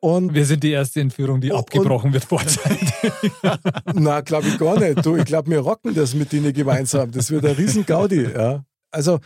Und Wir sind die erste Entführung, die Oh, abgebrochen wird vorzeitig. Na, glaube ich gar nicht. Du, ich glaube, wir rocken das mit denen gemeinsam. Das wird ein riesen Gaudi. Ja. Also,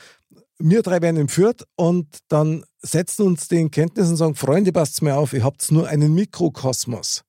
wir drei werden entführt und dann setzen uns die in Kenntnis und sagen, Freunde, passt mir auf, ihr habt nur einen Mikrokosmos.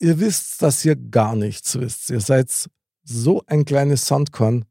Ihr wisst, dass ihr gar nichts wisst. Ihr seid so ein kleines Sandkorn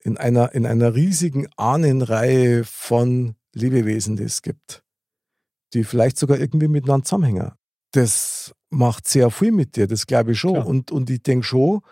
in einer, in einer riesigen Ahnenreihe von Lebewesen, die es gibt, die vielleicht sogar irgendwie miteinander zusammenhängen. Das macht sehr viel mit dir, das glaube ich schon. Klar. Und, und ich denke schon,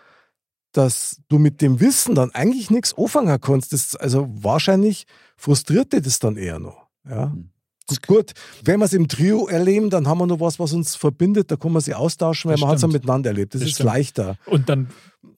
dass du mit dem Wissen dann eigentlich nichts anfangen kannst. Das, also wahrscheinlich frustriert dich das dann eher noch. Ja. Hm. Gut, gut, wenn wir es im Trio erleben, dann haben wir noch was, was uns verbindet. Da kann man sich austauschen, weil Das man hat es stimmt. miteinander erlebt. Das, Das ist stimmt. leichter. Und dann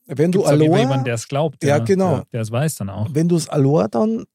Wenn du jemanden, allein, der es glaubt. Ja, genau. Der es weiß dann auch. wenn du es allein dann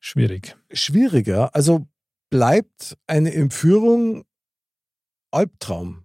Schwierig. schwieriger. Also bleibt eine Entführung Albtraum.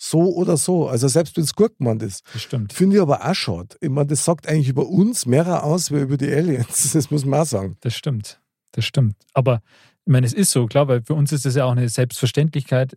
So oder so. Also selbst wenn es gut gemeint ist. Das stimmt. Finde ich aber auch schade. Ich meine, das sagt eigentlich über uns mehr aus, wie über die Aliens. Das muss man auch sagen. Das stimmt. Das stimmt. Aber ich meine, es ist so, klar, weil für uns ist es ja auch eine Selbstverständlichkeit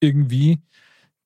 irgendwie,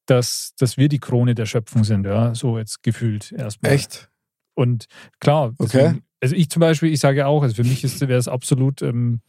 dass, dass wir die Krone der Schöpfung sind, ja, so jetzt gefühlt erstmal. Echt? Und klar, Okay. deswegen, also ich zum Beispiel, ich sage auch, also für mich ist- wäre es absolut ähm,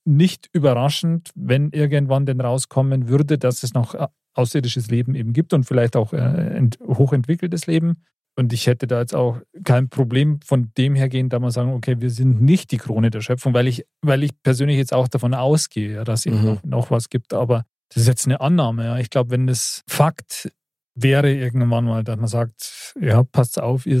nicht überraschend, wenn irgendwann denn rauskommen würde, dass es noch äh, außerirdisches Leben eben gibt und vielleicht auch äh, ent hochentwickeltes Leben. Und ich hätte da jetzt auch kein Problem von dem hergehen, da mal sagen, okay, wir sind nicht die Krone der Schöpfung, weil ich, weil ich persönlich jetzt auch davon ausgehe, ja, dass es Mhm. noch, noch was gibt. Aber das ist jetzt eine Annahme. Ja. Ich glaube, wenn das Fakt wäre irgendwann mal, dass man sagt, ja, passt auf, ihr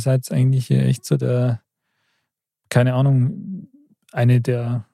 seid eigentlich hier echt so der, keine Ahnung, eine der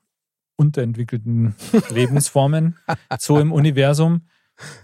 unterentwickelten Lebensformen so im Universum.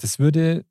Das würde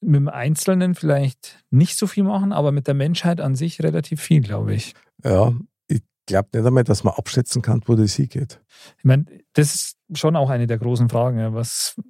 mit dem Einzelnen vielleicht nicht so viel machen, aber mit der Menschheit an sich relativ viel, glaube ich. Ja, ich glaube nicht einmal, dass man abschätzen kann, wo das hingeht. Ich meine, das ist schon auch eine der großen Fragen. Ja. Was,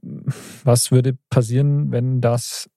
was würde passieren, wenn das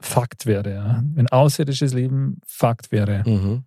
Fakt wäre? Ja? Wenn außerirdisches Leben Fakt wäre? Mhm.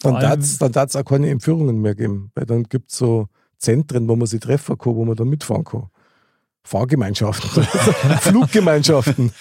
Dann darf es auch keine Entführungen mehr geben, weil dann gibt es so Zentren, wo man sich treffen kann, wo man dann mitfahren kann. Fahrgemeinschaften, Fluggemeinschaften.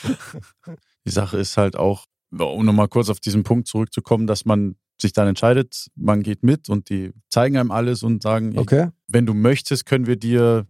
Die Sache ist halt auch, um nochmal kurz auf diesen Punkt zurückzukommen, dass man sich dann entscheidet, man geht mit und die zeigen einem alles und sagen, Okay? wenn du möchtest, können wir dir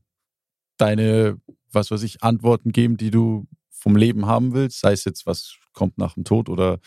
deine, was weiß ich, Antworten geben, die du vom Leben haben willst, sei es jetzt, was kommt nach dem Tod oder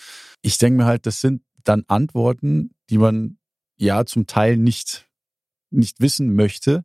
ich denke mir halt, das sind dann Antworten, die man ja zum Teil nicht, nicht wissen möchte,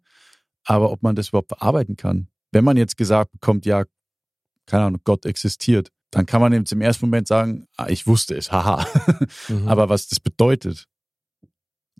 aber ob man das überhaupt verarbeiten kann. Wenn man jetzt gesagt bekommt, ja, keine Ahnung, Gott existiert, dann kann man jetzt im ersten Moment sagen, ah, ich wusste es, haha. Mhm. Aber was das bedeutet,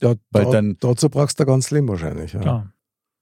ja, weil da, dann- dazu brauchst du ganzes Leben wahrscheinlich. Ja. Klar.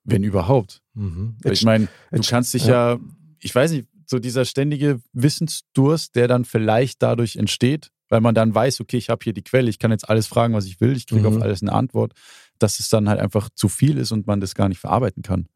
wenn überhaupt. Mhm. Ich meine, du jetzt- kannst dich ja. ich weiß nicht, so dieser ständige Wissensdurst, der dann vielleicht dadurch entsteht, weil man dann weiß, okay, ich habe hier die Quelle, ich kann jetzt alles fragen, was ich will, ich kriege Mhm. auf alles eine Antwort, dass es dann halt einfach zu viel ist und man das gar nicht verarbeiten kann.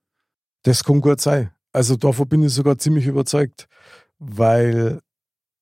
das kann gut sein. Also davon bin ich sogar ziemlich überzeugt, weil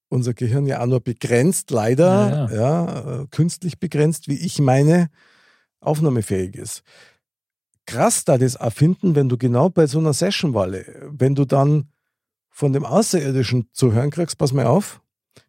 unser Gehirn ja auch nur begrenzt, leider, Ja, ja, äh, künstlich begrenzt, wie ich meine, aufnahmefähig ist. Krass da das auch finden, wenn du genau bei so einer Session walle, wenn du dann von dem Außerirdischen zu hören kriegst, pass mal auf,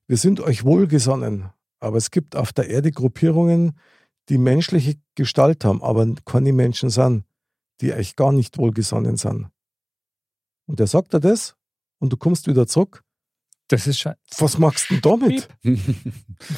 wir sind euch wohlgesonnen, aber es gibt auf der Erde Gruppierungen, die menschliche Gestalt haben, aber keine Menschen sind, die euch gar nicht wohlgesonnen sind. Und der sagt dir das und du kommst wieder zurück. Das ist scheiße. Was machst du denn damit?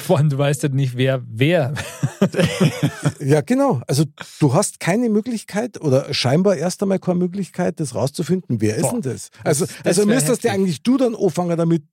Vor allem, du weißt ja nicht, wer, wer. Ja, genau. Also du hast keine Möglichkeit oder scheinbar erst einmal keine Möglichkeit, das rauszufinden, wer ist Boah, denn das? Also, das also müsstest du eigentlich du dann anfangen, damit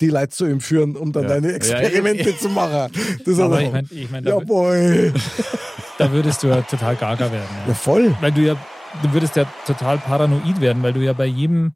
die Leute zu entführen, um dann Ja. deine Ja, Experimente zu machen. Das ist Aber ich meine, ich mein, da, Jawohl. da würdest du ja total gaga werden. Ja, Ja. voll. Weil du ja, du würdest ja total paranoid werden, weil du ja bei jedem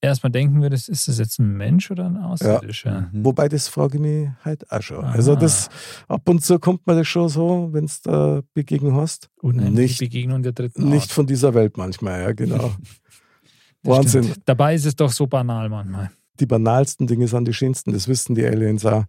erstmal denken würdest, ist das jetzt ein Mensch oder ein Außerirdischer? Wobei, das frage ich mich halt auch schon. Also Aha. das, ab und zu kommt mir das schon so, wenn du da Begegnung hast. Unheimliche Nicht- Begegnung der dritten Nicht Art. von dieser Welt manchmal, ja, genau. Wahnsinn. stimmt. Dabei ist es doch so banal manchmal. Die banalsten Dinge sind die schönsten, das wissen die Aliens auch.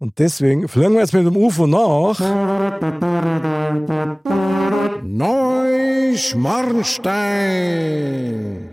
Und deswegen fliegen wir jetzt mit dem UFO nach. Neuschmarnstein.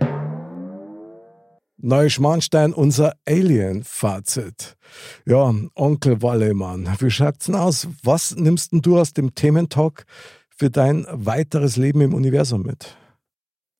Neuschmarnstein, unser Alien-Fazit. Ja, Onkel Wallemann, wie schaut's denn aus? Was nimmst denn du aus dem Thementalk für dein weiteres Leben im Universum mit?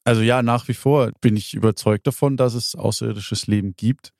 Also ja, nach wie vor bin ich überzeugt davon, dass es außerirdisches Leben gibt.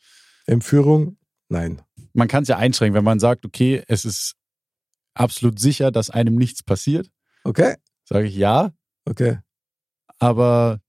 Entführung? Nein. Man kann es ja einschränken, wenn man sagt, okay, es ist absolut sicher, dass einem nichts passiert, Okay? sage ich ja, Okay. aber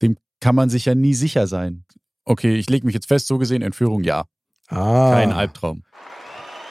dem kann man sich ja nie sicher sein. Okay, ich lege mich jetzt fest, so gesehen, Entführung ja. Ah. Kein Albtraum.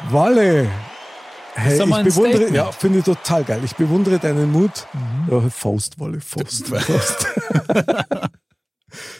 Walle. Hey, ich bewundere, Statement. ja, finde ich total geil. Ich bewundere deinen Mut. Mhm. Faust, Walle, Faust, Faust.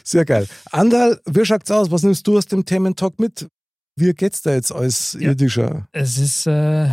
Sehr geil. Andal, wie schaut's aus? Was nimmst du aus dem Thementalk mit? Wie geht's da jetzt als Ja. irdischer? Es ist äh,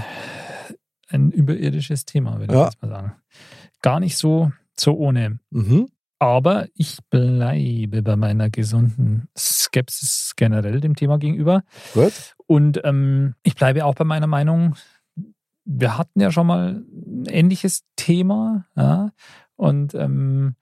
ein überirdisches Thema, würde Ja. ich jetzt mal sagen. Gar nicht so, so ohne. Mhm. Aber ich bleibe bei meiner gesunden Skepsis generell dem Thema gegenüber. Gut. Und ähm, ich bleibe auch bei meiner Meinung, wir hatten ja schon mal ein ähnliches Thema. Ja? Und ähm,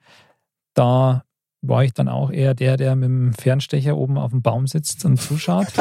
da war ich dann auch eher der, der mit dem Fernstecher oben auf dem Baum sitzt und zuschaut.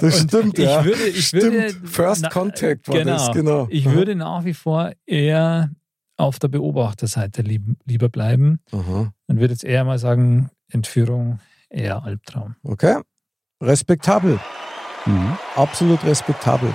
Das Und stimmt, ich ja. würde- ich stimmt. würde- First na, Contact war genau. das, genau. Ich Aha. würde nach wie vor eher auf der Beobachterseite lieb, lieber bleiben Aha. und würde jetzt eher mal sagen, Entführung eher Albtraum. Okay. Respektabel. Mhm. Absolut respektabel.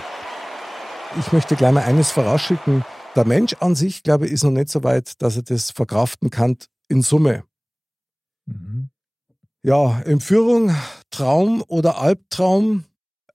ich möchte gleich mal eines vorausschicken. Der Mensch an sich, glaube ich, ist noch nicht so weit, dass er das verkraften kann in Summe. Mhm. Ja, Entführung, Traum oder Albtraum.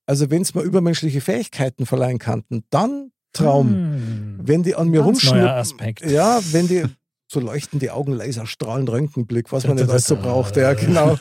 Also wenn es mal übermenschliche Fähigkeiten verleihen kannten, dann Traum. Hm. Wenn die an mir rumschnuppern. Ja, wenn die so leuchten die Augen, Laser, Strahlen, Röntgenblick, was man Da, nicht alles so braucht. Ja, genau.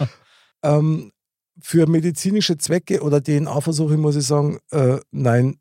ähm, für medizinische Zwecke oder DNA-Versuche muss ich sagen, äh, nein,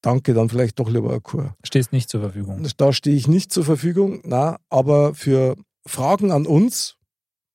danke, dann vielleicht doch lieber eine Kur. Stehst nicht zur Verfügung. Da stehe ich nicht zur Verfügung, na, aber für Fragen an uns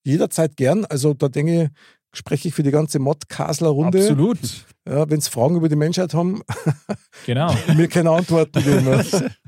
jederzeit gern. Also da denke ich, spreche ich für die ganze Mod-Kasler-Runde. Absolut. Ja, Wenn Sie Fragen über die Menschheit haben, Genau. mir keine Antworten geben.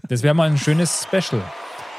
Das wäre mal ein schönes Special.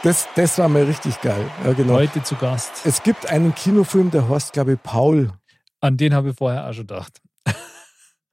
Das, das war mal richtig geil. Ja, genau. Heute zu Gast. Es gibt einen Kinofilm, der heißt, glaube ich, Paul. An den habe ich vorher auch schon gedacht.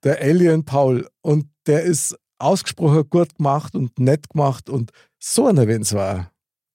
Der Alien Paul. Und der ist ausgesprochen gut gemacht und nett gemacht und so ein Event war.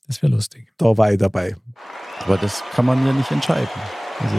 Das wäre lustig. Da war ich dabei. Aber das kann man ja nicht entscheiden. Also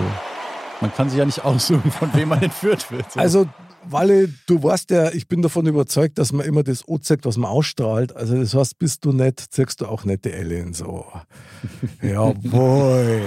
man kann sich ja nicht aussuchen, von wem man entführt wird. So. Also, Walle, du weißt ja, ich bin davon überzeugt, dass man immer das O zeigt, was man ausstrahlt. Also, das heißt, bist du nett, zeigst du auch nette Aliens. So. Jawohl.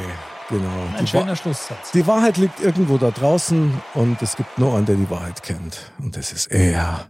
Genau. Ein Die, Wa schöner Schlusssatz. die Wahrheit liegt irgendwo da draußen und es gibt nur einen, der die Wahrheit kennt. Und das ist er.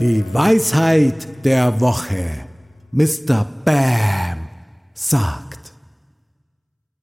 Die Weisheit der Woche. Mr. Bam sagt.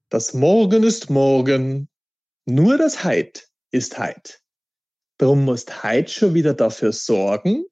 Das Morgen ist morgen, nur das Heid ist Heid. Drum musst Heid schon wieder dafür sorgen,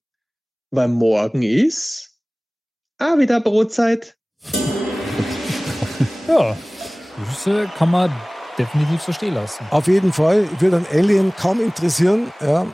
weil morgen ist ah wieder Brotzeit. Ja, das äh, kann man definitiv so stehen lassen. Auf jeden Fall wird ein Alien kaum interessieren. Ja.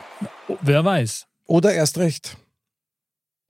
Wer weiß. Oder erst recht.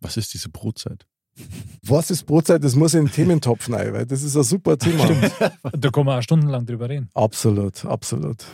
Was ist diese Brotzeit? Was ist Brotzeit? Das muss in den Thementopf rein, weil das ist ein super Thema. Da kann man auch stundenlang drüber reden. Absolut, absolut.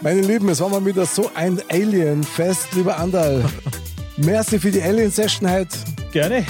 Meine Lieben, es war mal wieder so ein Alien-Fest, lieber Andal. Merci für die Alien-Session heute. Gerne.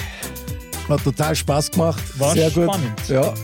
Hat total Spaß gemacht. War Sehr gut. spannend. Ja.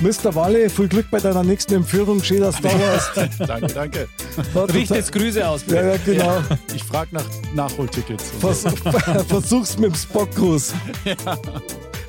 Mr. Walle, viel Glück bei deiner nächsten Entführung. Schön, dass du da warst. danke, danke. War Richtet Grüße aus. Ja, ja, genau. Ich frage nach Nachholtickets. Vers versuch's mit dem Spockgruß.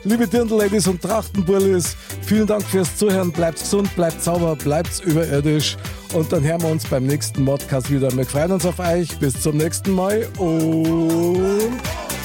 Liebe Dirndl-Ladies und Trachtenburlis, vielen Dank fürs Zuhören. Bleibt gesund, bleibt sauber, bleibt überirdisch. Und dann hören wir uns beim nächsten Modcast wieder. Wir freuen uns auf euch. Bis zum nächsten Mal und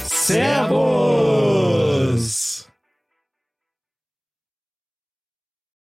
Servus.